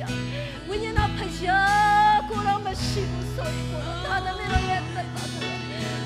ဝိညာဉ်တော်ဖယားကိုတော့မရှိဘူးဆိုရင်ကိုတော့ဒါသမီးတို့ရဲ့သက်ပါကို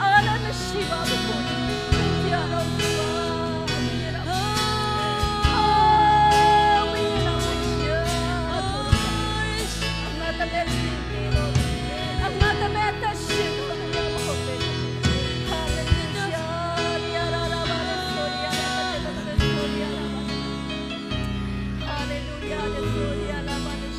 အားလည်းမရှိပါဘူးကို Hallelujah.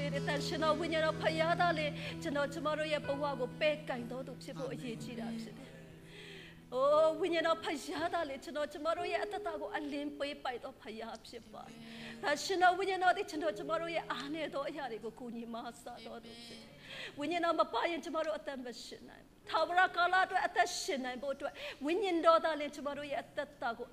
ဖွင့်ပြတော့ဘူးပါဝိညာဉ်တော်အာဝိညာဉ်တော်ဖယားကိုတော့အမတ်တမဲ့စီပြီးတော့အမတ်တမဲ့တရှိတော့မဟုတ်ပဲ Hallelujah, the Shoria da da da ba. Oh, the shit, the tension of when you're a payada, ကျွန်တော်ကျမတို့ရဲ့ဘဝကိုပဲကင်တော်သူဖြစ်ဖို့အရေးကြီးတာဖြစ်တယ်။အိုးဝိညာဉ်တော်ဖယားသားလေကျွန်တော်ကျမတို့ရဲ့အတ္တကိုအလင်းပေးပိုက်တော့ဖယားဖြစ်ပါတယ်။ဒါရှင်တော်ဝိညာဉ်တော်ဒီကျွန်တော်ကျမတို့ရဲ့အားနည်းသောအရာတွေကိုကိုညီမဆတော်သူဖြစ်တယ်ဝိညာဉ်တော်မပါရင်ကျမတို့အသက်မရှင်နိုင်ဘူး ထာဝရကာလအတွက်အသက်ရှင်နိုင်ဖို့အတွက်ဝိညာဉ်တော်သားလည်းကျမတို့ရဲ့အသက်တာကို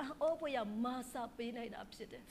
အောဖို့ရမာစာပေးနိုင်တာဖြစ်တယ်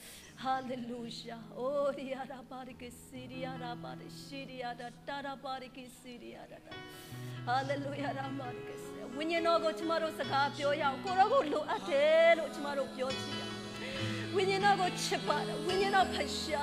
ဟာလေလုယာအိုရီယာရာပါရီကစီရီယာရာပါရီရှီရီယာတာတာရာပါရီကစီရီယာတာဟာလေလုယာရာမာရီကစီဝိညာဉ်တော်ကိုကျမတို့စကားပြောရအောင်ကိုရောကိုလိုအပ်တယ်လို့ကျမတို့ပြောချင်တယ်ဝိညာဉ်တော်ကိုချစ်ပါတယ်ဝိညာဉ်တော်ဖရှာ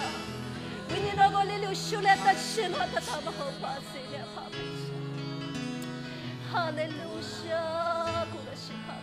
ဝိညာဉ်တော်ကိုလေးလို့ရှုလက်သက်ရှင်လို့တတ်တာမဟုတ်ပါစေနဲ့ဖပါဟာလေလုယာကိုရရှိပါ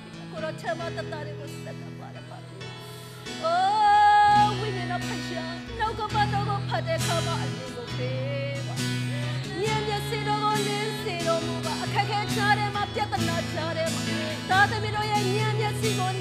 ပြီကိုရချမတတ်တာကိုစက်ကပါတယ်ပါအိုးဝိညာဉ်တော်ဖရှာနှုတ်ကပတ်တော်ကိုဖတ်တဲ့အခါမှာအလင်းကိုပေးပါ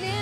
ဉာ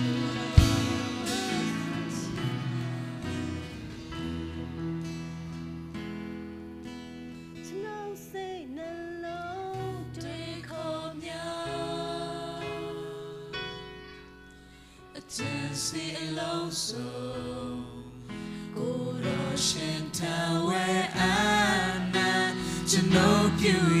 တော်